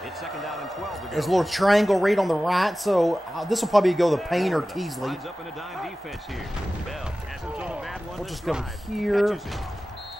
It's second down and 12 to go. There's a little triangle read on the right, so uh, this will probably go the Payne or Teasley. Lines up in a dime defense here. Bell hasn't thrown a bad one We'll just go here. Catches it.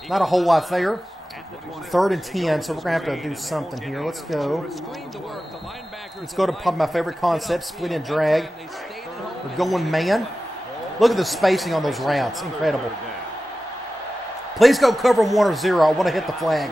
He Not a whole lot there. At the 20. Third and 10, so we're going to have to do something here. Let's go. those. Screen to work. The linebackers Let's go to probably my favorite concept, split end drag. time they stayed at home We're going man. Look at the spacing on those routes. Incredible. Please go cover one or zero. I want to hit the flag.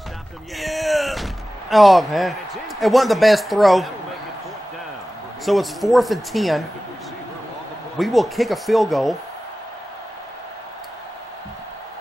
Stopped them yet. Oh, man. It wasn't the best throw. So it's fourth and 10. We will kick a field goal.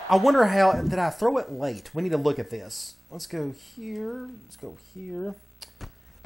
I wonder how. Did I throw it late? We need to look at this. Let's go here. Let's go here.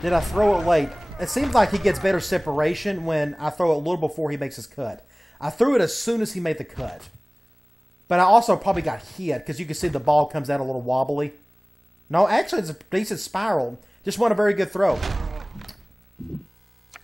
Did I throw it late? It seems like he gets better separation when I throw it a little before he makes his cut. I threw it as soon as he made the cut. But I also probably got hit because you can see the ball comes out a little wobbly. No, actually, it's a decent spiral. Just want a very good throw.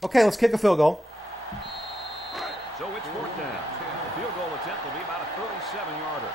Okay, let's kick a field goal. So it's fourth down. The field goal attempt will be about a 37-yarder.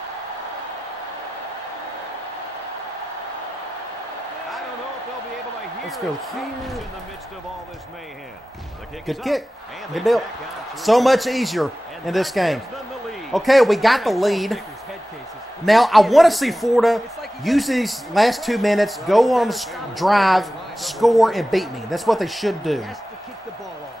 I don't know if they'll be able to hear Let's go here. in the midst of all this mayhem. The kick Good kick. Good deal. tack on three. So much easier in this game. gives them the lead. Okay, we got the lead. Kickers' head cases. Now I want to see Florida use these last two minutes, go on drive, score, and beat me. That's what they should do. Has to kick the ball off.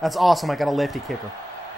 That's awesome. I got a lefty kicker.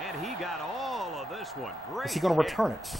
And he got all of this one. Great Is he going to return it?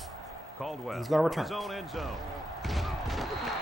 Caldwell. He's return. his own end zone.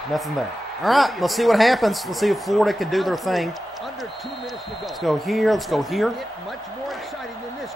Nothing there. All right, let's see what happens. Let's see if Florida can do their thing. Under two minutes to go. Let's go here. Let's go here.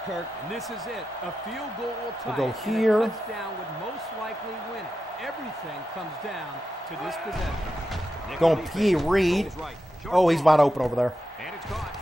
Get much more exciting than this, Kirk. And this is it. A field goal will tie We'll go it, and here. A touchdown would most likely win it. Everything comes down to this possession. Going defense. P. Reed. Goes right. Short Oh, he's cross. wide open over there. And it's caught.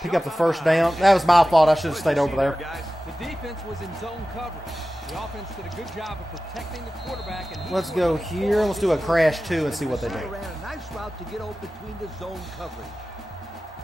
Pick up the first down. That was my fault. I should have stayed over there. The defense was in zone coverage. The offense did a good job of protecting the quarterback. And Let's go here. Let's do a crash two and see what they do. ran a nice route to get open between the zone coverage.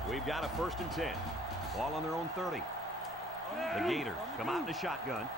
We've got a first and 10. Ball on their own 30. The Gators come out in the shotgun.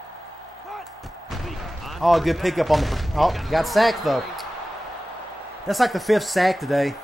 Oh, good pickup on the. Oh, got sacked though. That's like the fifth sack today.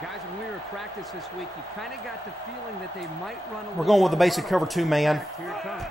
Guys, when we were at practice this week, you kind of got the feeling that they might run a We're going with the basic cover two man. Here it comes.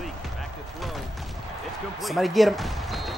Lee back to throw. It's complete. Somebody get him.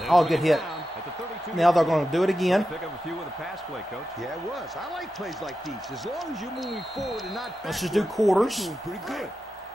Oh, bring good hit. at the 32 Now they're going to do it again. Pick up a few with a pass play, coach. Yeah, it was. I like plays like these. As long as you're moving forward and not Let's just do quarters. doing pretty good.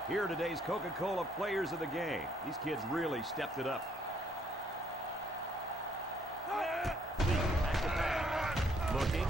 Here are today's Coca-Cola players of the game. These kids really stepped it up.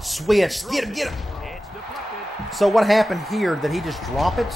Switch. Get him. Get him. So what happened here? Did he just drop it,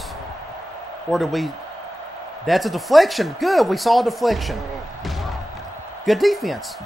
or did we? That's a deflection. Good. We saw a deflection. Good defense.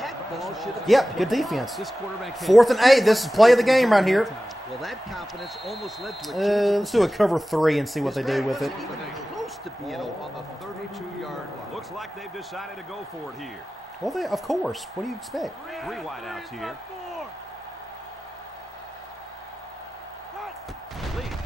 That ball should have Yep. Good defense. This quarterback hit Fourth and eight. This is play of the game right here. Well, that confidence almost led to a Uh, let's do a cover three and see what they do with it. Even close to being Ball over. on the 32-yard line. Looks like they've decided to go for it here. Well, they, of course. What do you expect? Three wideouts here.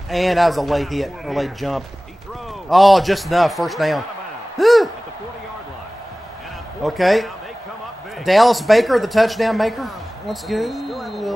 And that was a late hit or late jump. Oh, just enough. First down. Out of bounds Whew. At the 40-yard line. And on fourth Okay. Dallas Baker, the touchdown maker. Let's go.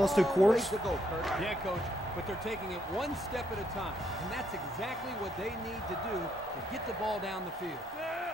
Let's do quarters. To go, Kurt. Yeah, coach, but they're taking it one step at a time, and that's exactly what they need to do to get the ball down the field.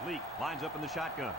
Leak lines up in the shotgun.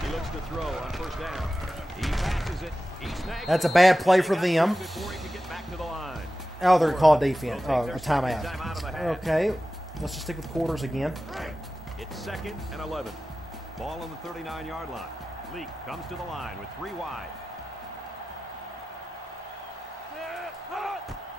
He looks to throw on first down. He passes it. He snags That's a bad play for them. Before he could get back to the line. Oh, they're called defense. Oh, a timeout. timeout of the half. Okay. Let's just stick with quarters again. It's second and 11. Ball on the 39-yard line. Leak comes to the line with three wide.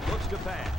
Looks to pass.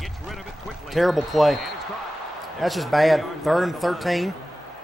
Gets rid of it quickly. Terrible play. And it's caught. That's just bad. Third and 13.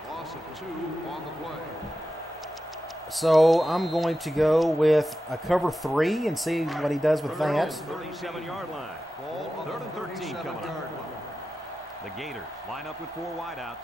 Loss of two on the play. So I'm going to go with a cover three and see what he does with that. 37-yard line. Ball on Third and 13 coming up. The Gators line up with four wideouts.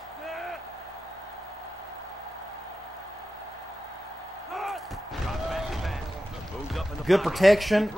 Drops back to pass. Moves up in the Good protection.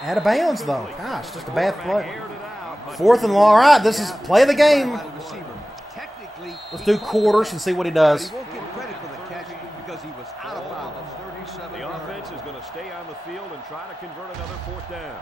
Out of bounds, though. Gosh, just a bad play. aired it out, but Fourth and long. All right, this is play of the game. Wide receiver. Technically, Let's do quarters and see what he does. but He won't get credit for the catch because he was out of Ball on bounds. the 37 The offense is going to stay on the field and try to convert another fourth down.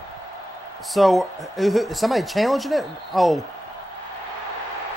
So, uh, who, who, is somebody challenging it? Oh,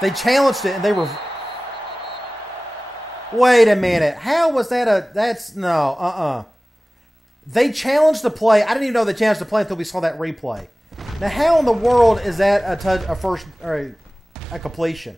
they challenged it and they were. Wait a minute. How was that a? That's no. Uh uh They challenged the play. I didn't even know they challenged the play until we saw that replay. Now, how in the world is that a touch, a first, or a, a completion?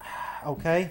Okay.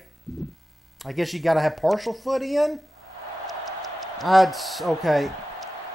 I guess you got to have partial foot in. That's okay.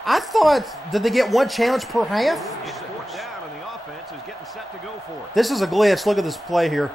I thought did they get one challenge per half? It's fourth down, and the offense is getting set to go for it. This is a glitch. Look at this play here.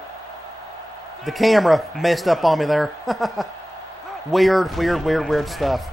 The camera messed up on me there. weird, weird, weird, weird stuff.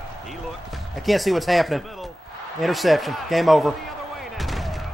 I can't see what's happening. Interception. Game over. The other way now.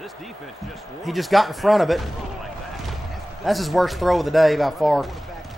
This defense just He just got in front of it. That's his worst throw of the day by far.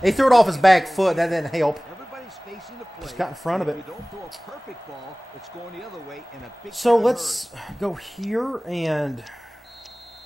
He threw it off his back foot. That didn't help. Everybody's facing the play. Just got in front of it. you don't throw a perfect ball, it's going the other way in a big So let's go here and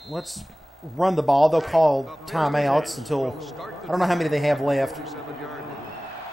let's run the ball. They'll call timeouts until I don't know how many they have left. 37-yard line.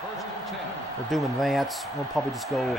First and 10. They're doing that. We'll probably just go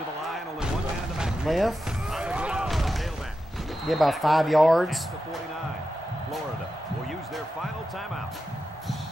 to the line, only one man in the back. left. On the ground, tailback. Get about five yards. At the 49. Florida will use their final timeout.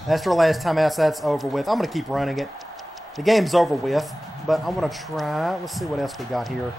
That's their last timeout. So that's over with. I'm going to keep running it. The game's over with, but I want to try. Let's see what else we got here.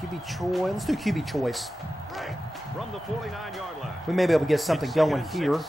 QB choice. Let's do QB choice. From the 49-yard line. We may be able to get something It's going here. six.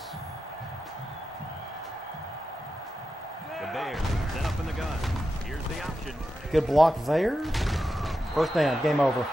The Bears set up in the gun. Here's the option. Good block there. First down. Game over.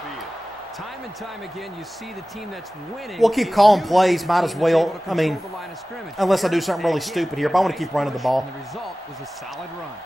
Field. Time and time again, you see the team that's winning. We'll keep calling plays, might as well. I mean, control the line of scrimmage. unless I do something really stupid here, but I wanna keep running the ball. The result was a solid run.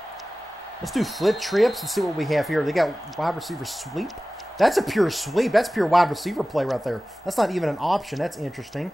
Let's do flip trips and see what we have here. They got wide receiver sweep. That's a pure sweep. That's pure wide receiver play right there. That's not even an option. That's interesting.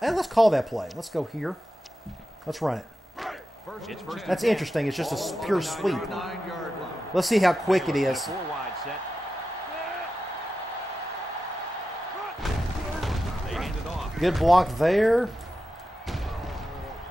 And let's call that play. Let's go here. Let's run it. First It's and first 10. That's interesting. It's just a pure sweep. Let's see how quick it is. Good block there.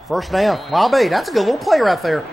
First down. Bay. That's a good little play right there.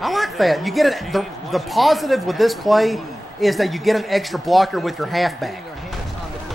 I like that. You get it. The, the positive with this play is that you get an extra blocker with your halfback.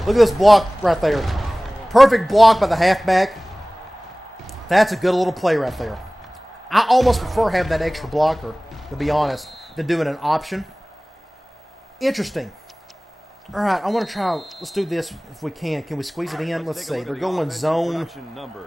Look at this block right there. Perfect block by the halfback. That's a good little play right there. I almost prefer having that extra blocker, to be honest, than doing an option. Interesting. All right, I want to try. Let's do this if we can. Can we squeeze it in? Let's a see. They're the going zone.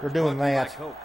They're doing Brought to you by that.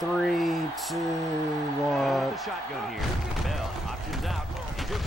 Three, two, one. The shotgun here. Bell options out. He just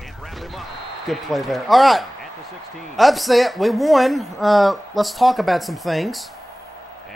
can't wrap him up. Good play there. All right, At the 16. upset. We won. Uh, let's talk about some things.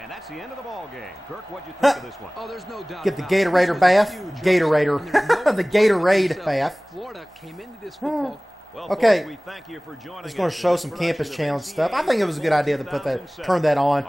And that's the end of the ball game. Kirk, what'd you think of this one? Oh, there's no doubt. Get the about it. Gatorade bath. huge Gatorade. upset, and there's no The question Gatorade bath. Florida came into this football Well, Okay. folks, we thank you for joining Just gonna show some campus of challenge stuff. I think it was a good idea to put that- turn that on.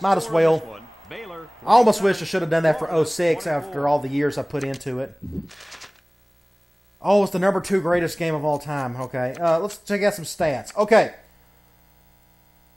Might as well. one, Baylor I almost wish I should have done that for 06 after all the years I put into it. Oh, it's the number two greatest game of all time. Okay, uh, let's check out some stats. Okay,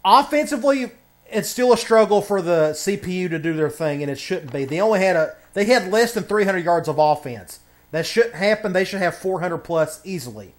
offensively, it's still a struggle for the CPU to do their thing, and it shouldn't be. They only had a they had less than 300 yards of offense. That shouldn't happen. They should have 400 plus easily.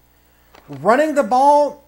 Running the ball,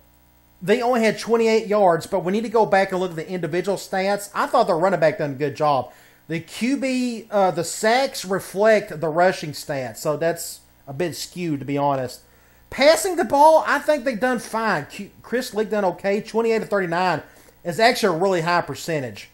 they only had 28 yards, but we need to go back and look at the individual stats. I thought the running back done a good job. The QB, uh, the sacks reflect the rushing stats, so that's a bit skewed to be honest. Passing the ball, I think they've done fine. Chris Leak done okay. 28 to 39 is actually a really high percentage.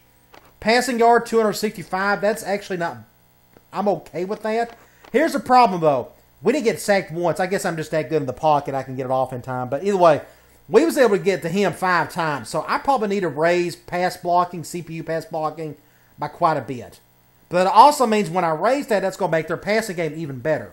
Passing yard 265, that's actually not. I'm okay with that. Here's the problem though. We didn't get sacked once. I guess I'm just that good in the pocket. I can get it off in time. But either way, we was able to get to him five times. So I probably need to raise pass blocking, CPU pass blocking by quite a bit. But it also means when I raise that, that's going to make their passing game even better.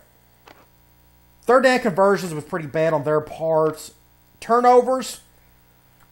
Third down conversions was pretty bad on their parts. Turnovers.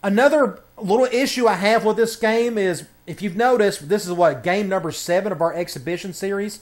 Another little issue I have with this game is if you've noticed, this is what game number seven of our exhibition series.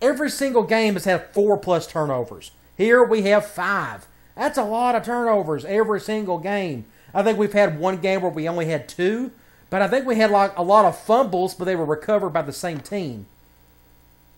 Every single game has had four plus turnovers. Here we have five. That's a lot of turnovers every single game. I think we've had one game where we only had two, but I think we had like a lot of fumbles, but they were recovered by the same team.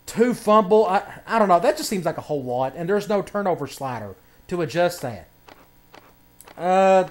Two fumble, I, I don't know. That just seems like a whole lot, and there's no turnover slider to adjust that. Uh,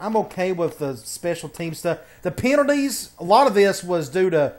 I'm okay with the special team stuff. The penalties, a lot of this was due to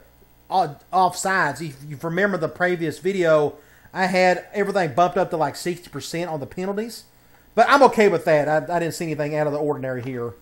offsides. If you remember the previous video, I had everything bumped up to like 60% on the penalties. But I'm okay with that. I, I didn't see anything out of the ordinary here.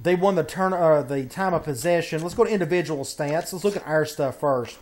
They won the turn, uh, the time of possession. Let's go to individual stats. Let's look at our stuff first.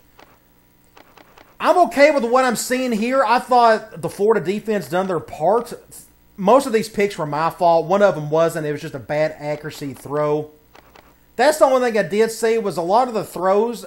I'm okay with what I'm seeing here. I thought the Florida defense done their part. Most of these picks were my fault. One of them wasn't. It was just a bad accuracy throw. That's the only thing I did see was a lot of the throws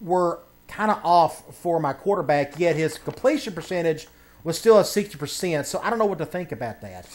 were kind of off for my quarterback, yet his completion percentage was still at 60%, so I don't know what to think about that.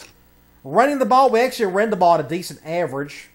Running the ball, we actually ran the ball at a decent average.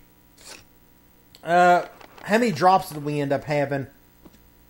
Uh, how many drops did we end up having?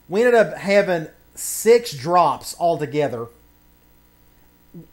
We ended up having six drops altogether.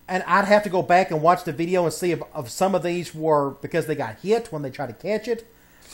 And I'd have to go back and watch the video and see if, if some of these were because they got hit when they tried to catch it.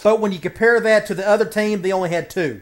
But when you compare that to the other team, they only had two.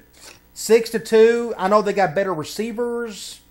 Six to two. I know they got better receivers.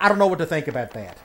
I don't know what to think about that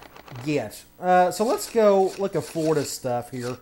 yet. Uh, so let's go look at Florida stuff here.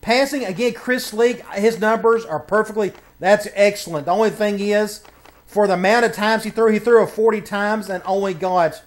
Passing again, Chris Leak. His numbers are perfectly. That's excellent. The only thing is, for the amount of times he threw, he threw it 40 times and only got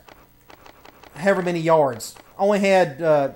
however many yards. Only had uh,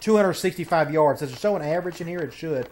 265 yards. Does it show an average in here? It should.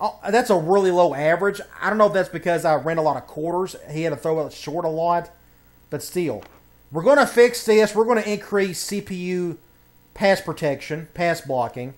Oh, that's a really low average. I don't know if that's because I ran a lot of quarters. He had to throw it short a lot, but still, we're going to fix this. We're going to increase CPU pass protection, pass blocking,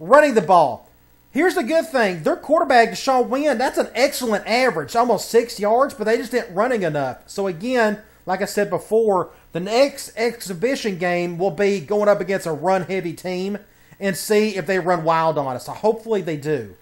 running the ball. Here's the good thing: their quarterback, DeShawn Wynn, that's an excellent average, almost six yards, but they just didn't running enough. So again, like I said before, the next exhibition game will be going up against a run-heavy team and see if they run wild on us. So hopefully they do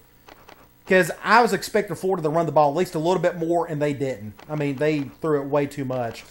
because I was expecting Florida to run the ball at least a little bit more, and they didn't. I mean, they threw it way too much.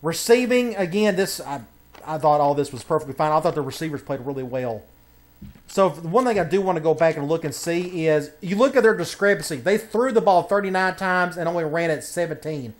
Receiving again, this I I thought all this was perfectly fine. I thought the receivers played really well. So the one thing I do want to go back and look and see is you look at their discrepancy. They threw the ball 39 times and only ran it 17.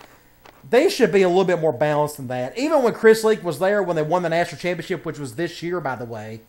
They should be a little bit more balanced than that. Even when Chris Leak was there when they won the national championship, which was this year, by the way,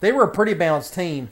they were a pretty balanced team.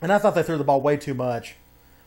And I thought they threw the ball way too much.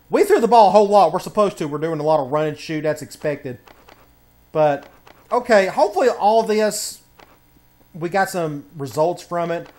We threw the ball a whole lot. We're supposed to. We're doing a lot of run and shoot. That's expected. But, okay, hopefully all this, we got some results from it.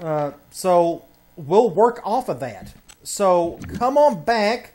Uh, so we'll work off of that. So come on back.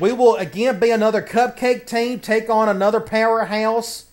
We will again be another cupcake team, take on another powerhouse,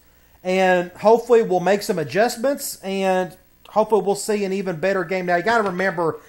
and hopefully we'll make some adjustments and hopefully we'll see an even better game. Now you got to remember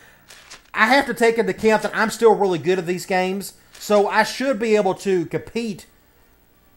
I have to take into account that I'm still really good at these games, so I should be able to compete.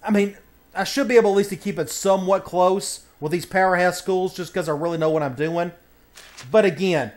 I mean, I should be able at least to keep it somewhat close with these powerhouse schools just because I really know what I'm doing. But again,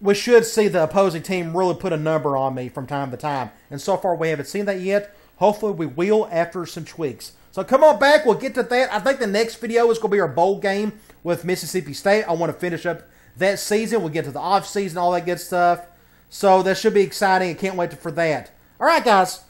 we should see the opposing team really put a number on me from time to time. And so far, we haven't seen that yet. Hopefully, we will after some tweaks. So come on back. We'll get to that. I think the next video is going to be our bowl game with Mississippi State. I want to finish up that season. We'll get to the off season, all that good stuff. So that should be exciting. I can't wait for that. All right, guys.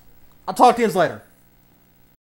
I'll talk to you later.